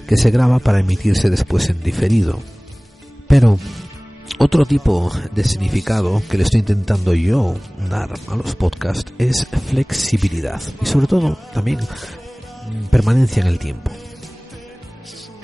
que se graba para emitirse después en diferido. Pero otro tipo de significado que le estoy intentando yo dar a los podcasts es flexibilidad y sobre todo también permanencia en el tiempo.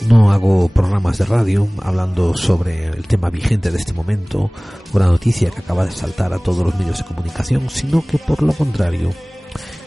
No hago programas de radio hablando sobre el tema vigente de este momento o la noticia que acaba de saltar a todos los medios de comunicación, sino que por lo contrario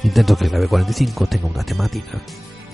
intento que la B45 tenga una temática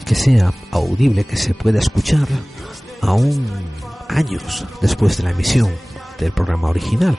que sea audible, que se pueda escuchar aún años después de la emisión del programa original.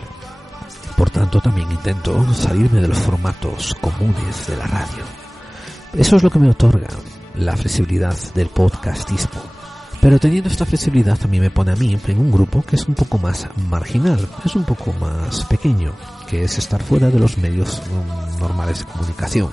Por tanto, también intento salirme de los formatos comunes de la radio. Eso es lo que me otorga la flexibilidad del podcastismo. Pero teniendo esta flexibilidad también me pone a mí en un grupo que es un poco más marginal, es un poco más pequeño, que es estar fuera de los medios mm, normales de comunicación.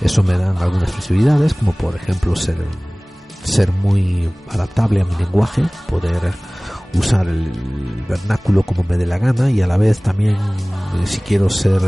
Eso me dan algunas flexibilidades, como por ejemplo ser, ser muy adaptable a mi lenguaje, poder usar el vernáculo como me dé la gana y a la vez también eh, si quiero ser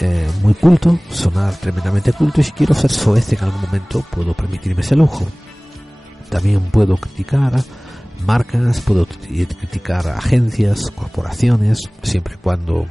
eh, muy culto, sonar tremendamente culto y si quiero ser soez en algún momento puedo permitirme ese lujo. También puedo criticar marcas, puedo criticar agencias, corporaciones, siempre y cuando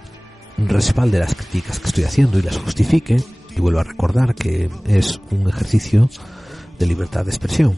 respalde las críticas que estoy haciendo y las justifique. Y vuelvo a recordar que es un ejercicio de libertad de expresión.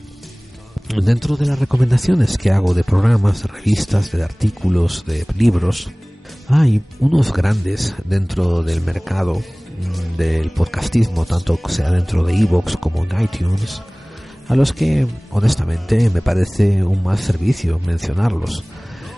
Dentro de las recomendaciones que hago de programas, de revistas, de artículos, de libros, hay unos grandes dentro del mercado mm, del podcastismo, tanto sea dentro de Evox como en iTunes, a los que honestamente me parece un mal servicio mencionarlos.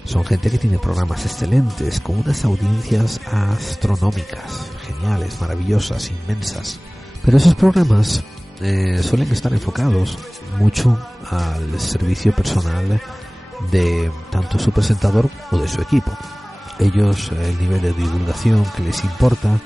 Son gente que tiene programas excelentes, con unas audiencias astronómicas, geniales, maravillosas, inmensas. Pero esos programas eh, suelen estar enfocados mucho al servicio personal de tanto su presentador o de su equipo ellos el nivel de divulgación que les importa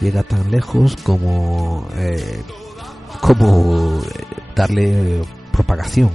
llega tan lejos como eh, como darle propagación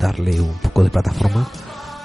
darle un poco de plataforma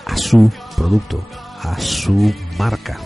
a su producto a su marca.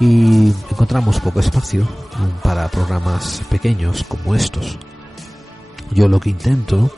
Y encontramos poco espacio para programas pequeños como estos. Yo lo que intento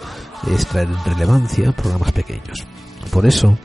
es traer en relevancia programas pequeños. Por eso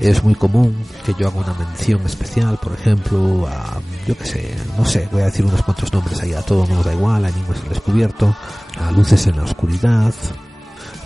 es muy común que yo haga una mención especial, por ejemplo, a, yo que sé, no sé, voy a decir unos cuantos nombres ahí, a todos nos da igual, a Enigmas al descubierto, a Luces en la oscuridad,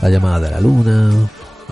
La llamada de la luna,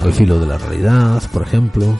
Al filo de la realidad, por ejemplo,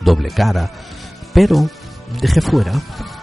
Doble cara, pero dejé fuera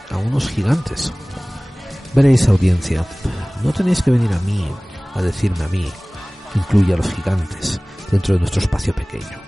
a unos gigantes. Veréis audiencia, no tenéis que venir a mí a decirme a mí que incluya a los gigantes dentro de nuestro espacio pequeño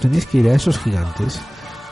tenéis que ir a esos gigantes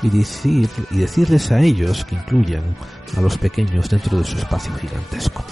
y, decir, y decirles a ellos que incluyan a los pequeños dentro de su espacio gigantesco.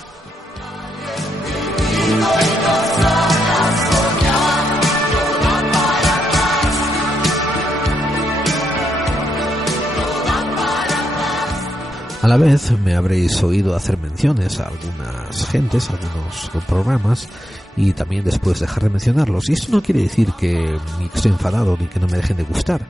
A la vez me habréis oído hacer menciones a algunas gentes, a algunos programas y también después dejar de mencionarlos. Y esto no quiere decir que estoy enfadado ni que no me dejen de gustar.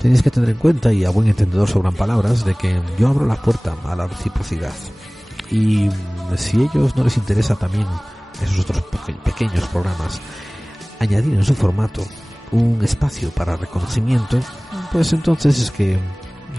Tenéis que tener en cuenta, y a buen entendedor sobran palabras, de que yo abro la puerta a la reciprocidad. Y si a ellos no les interesa también esos otros pequeños programas, añadir en su formato un espacio para reconocimiento, pues entonces es que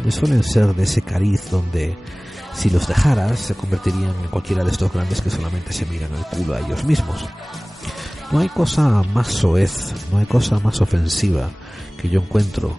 suelen ser de ese cariz donde si los dejaras se convertirían en cualquiera de estos grandes que solamente se miran al culo a ellos mismos. No hay cosa más soez, no hay cosa más ofensiva que yo encuentro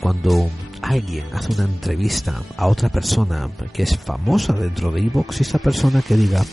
cuando alguien hace una entrevista a otra persona que es famosa dentro de Evox y esa persona que diga,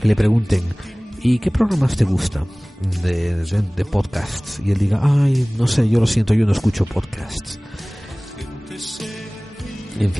que le pregunten, ¿y qué programas te gustan de, de, de podcasts? Y él diga, ay, no sé, yo lo siento, yo no escucho podcasts. En.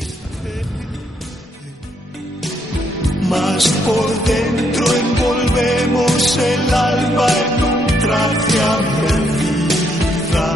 Más por dentro envolvemos el alma en un traje a medida.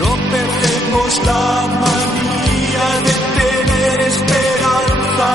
No perdemos la manía de tener esperanza.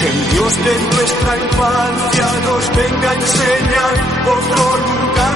Que el Dios de nuestra infancia nos venga a enseñar otro lugar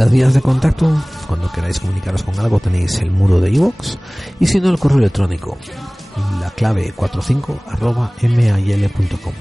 Las vías de contacto, cuando queráis comunicaros con algo tenéis el muro de iVoox y si no el correo electrónico, la clave 45 arroba mail.com.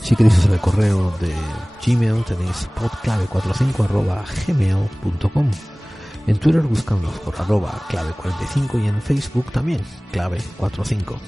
Si queréis usar el correo de Gmail tenéis podclave 45 arroba gmail.com. En Twitter buscándonos por arroba clave 45 y en Facebook también clave 45.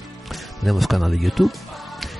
Tenemos canal de YouTube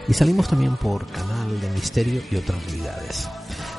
y salimos también por canal de misterio y otras realidades.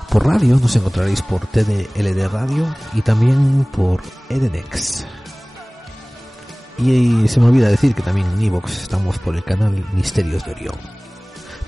Por radio nos encontraréis por TDLD Radio y también por Edenex. Y se me olvida decir que también en Evox estamos por el canal Misterios de Orión.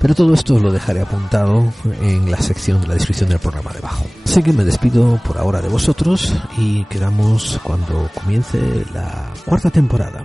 Pero todo esto os lo dejaré apuntado en la sección de la descripción del programa debajo. Así que me despido por ahora de vosotros y quedamos cuando comience la cuarta temporada,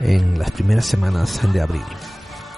en las primeras semanas de abril.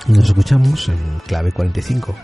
Nos escuchamos en clave 45,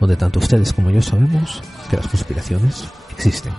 donde tanto ustedes como yo sabemos que las conspiraciones existen.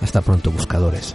Hasta pronto, buscadores.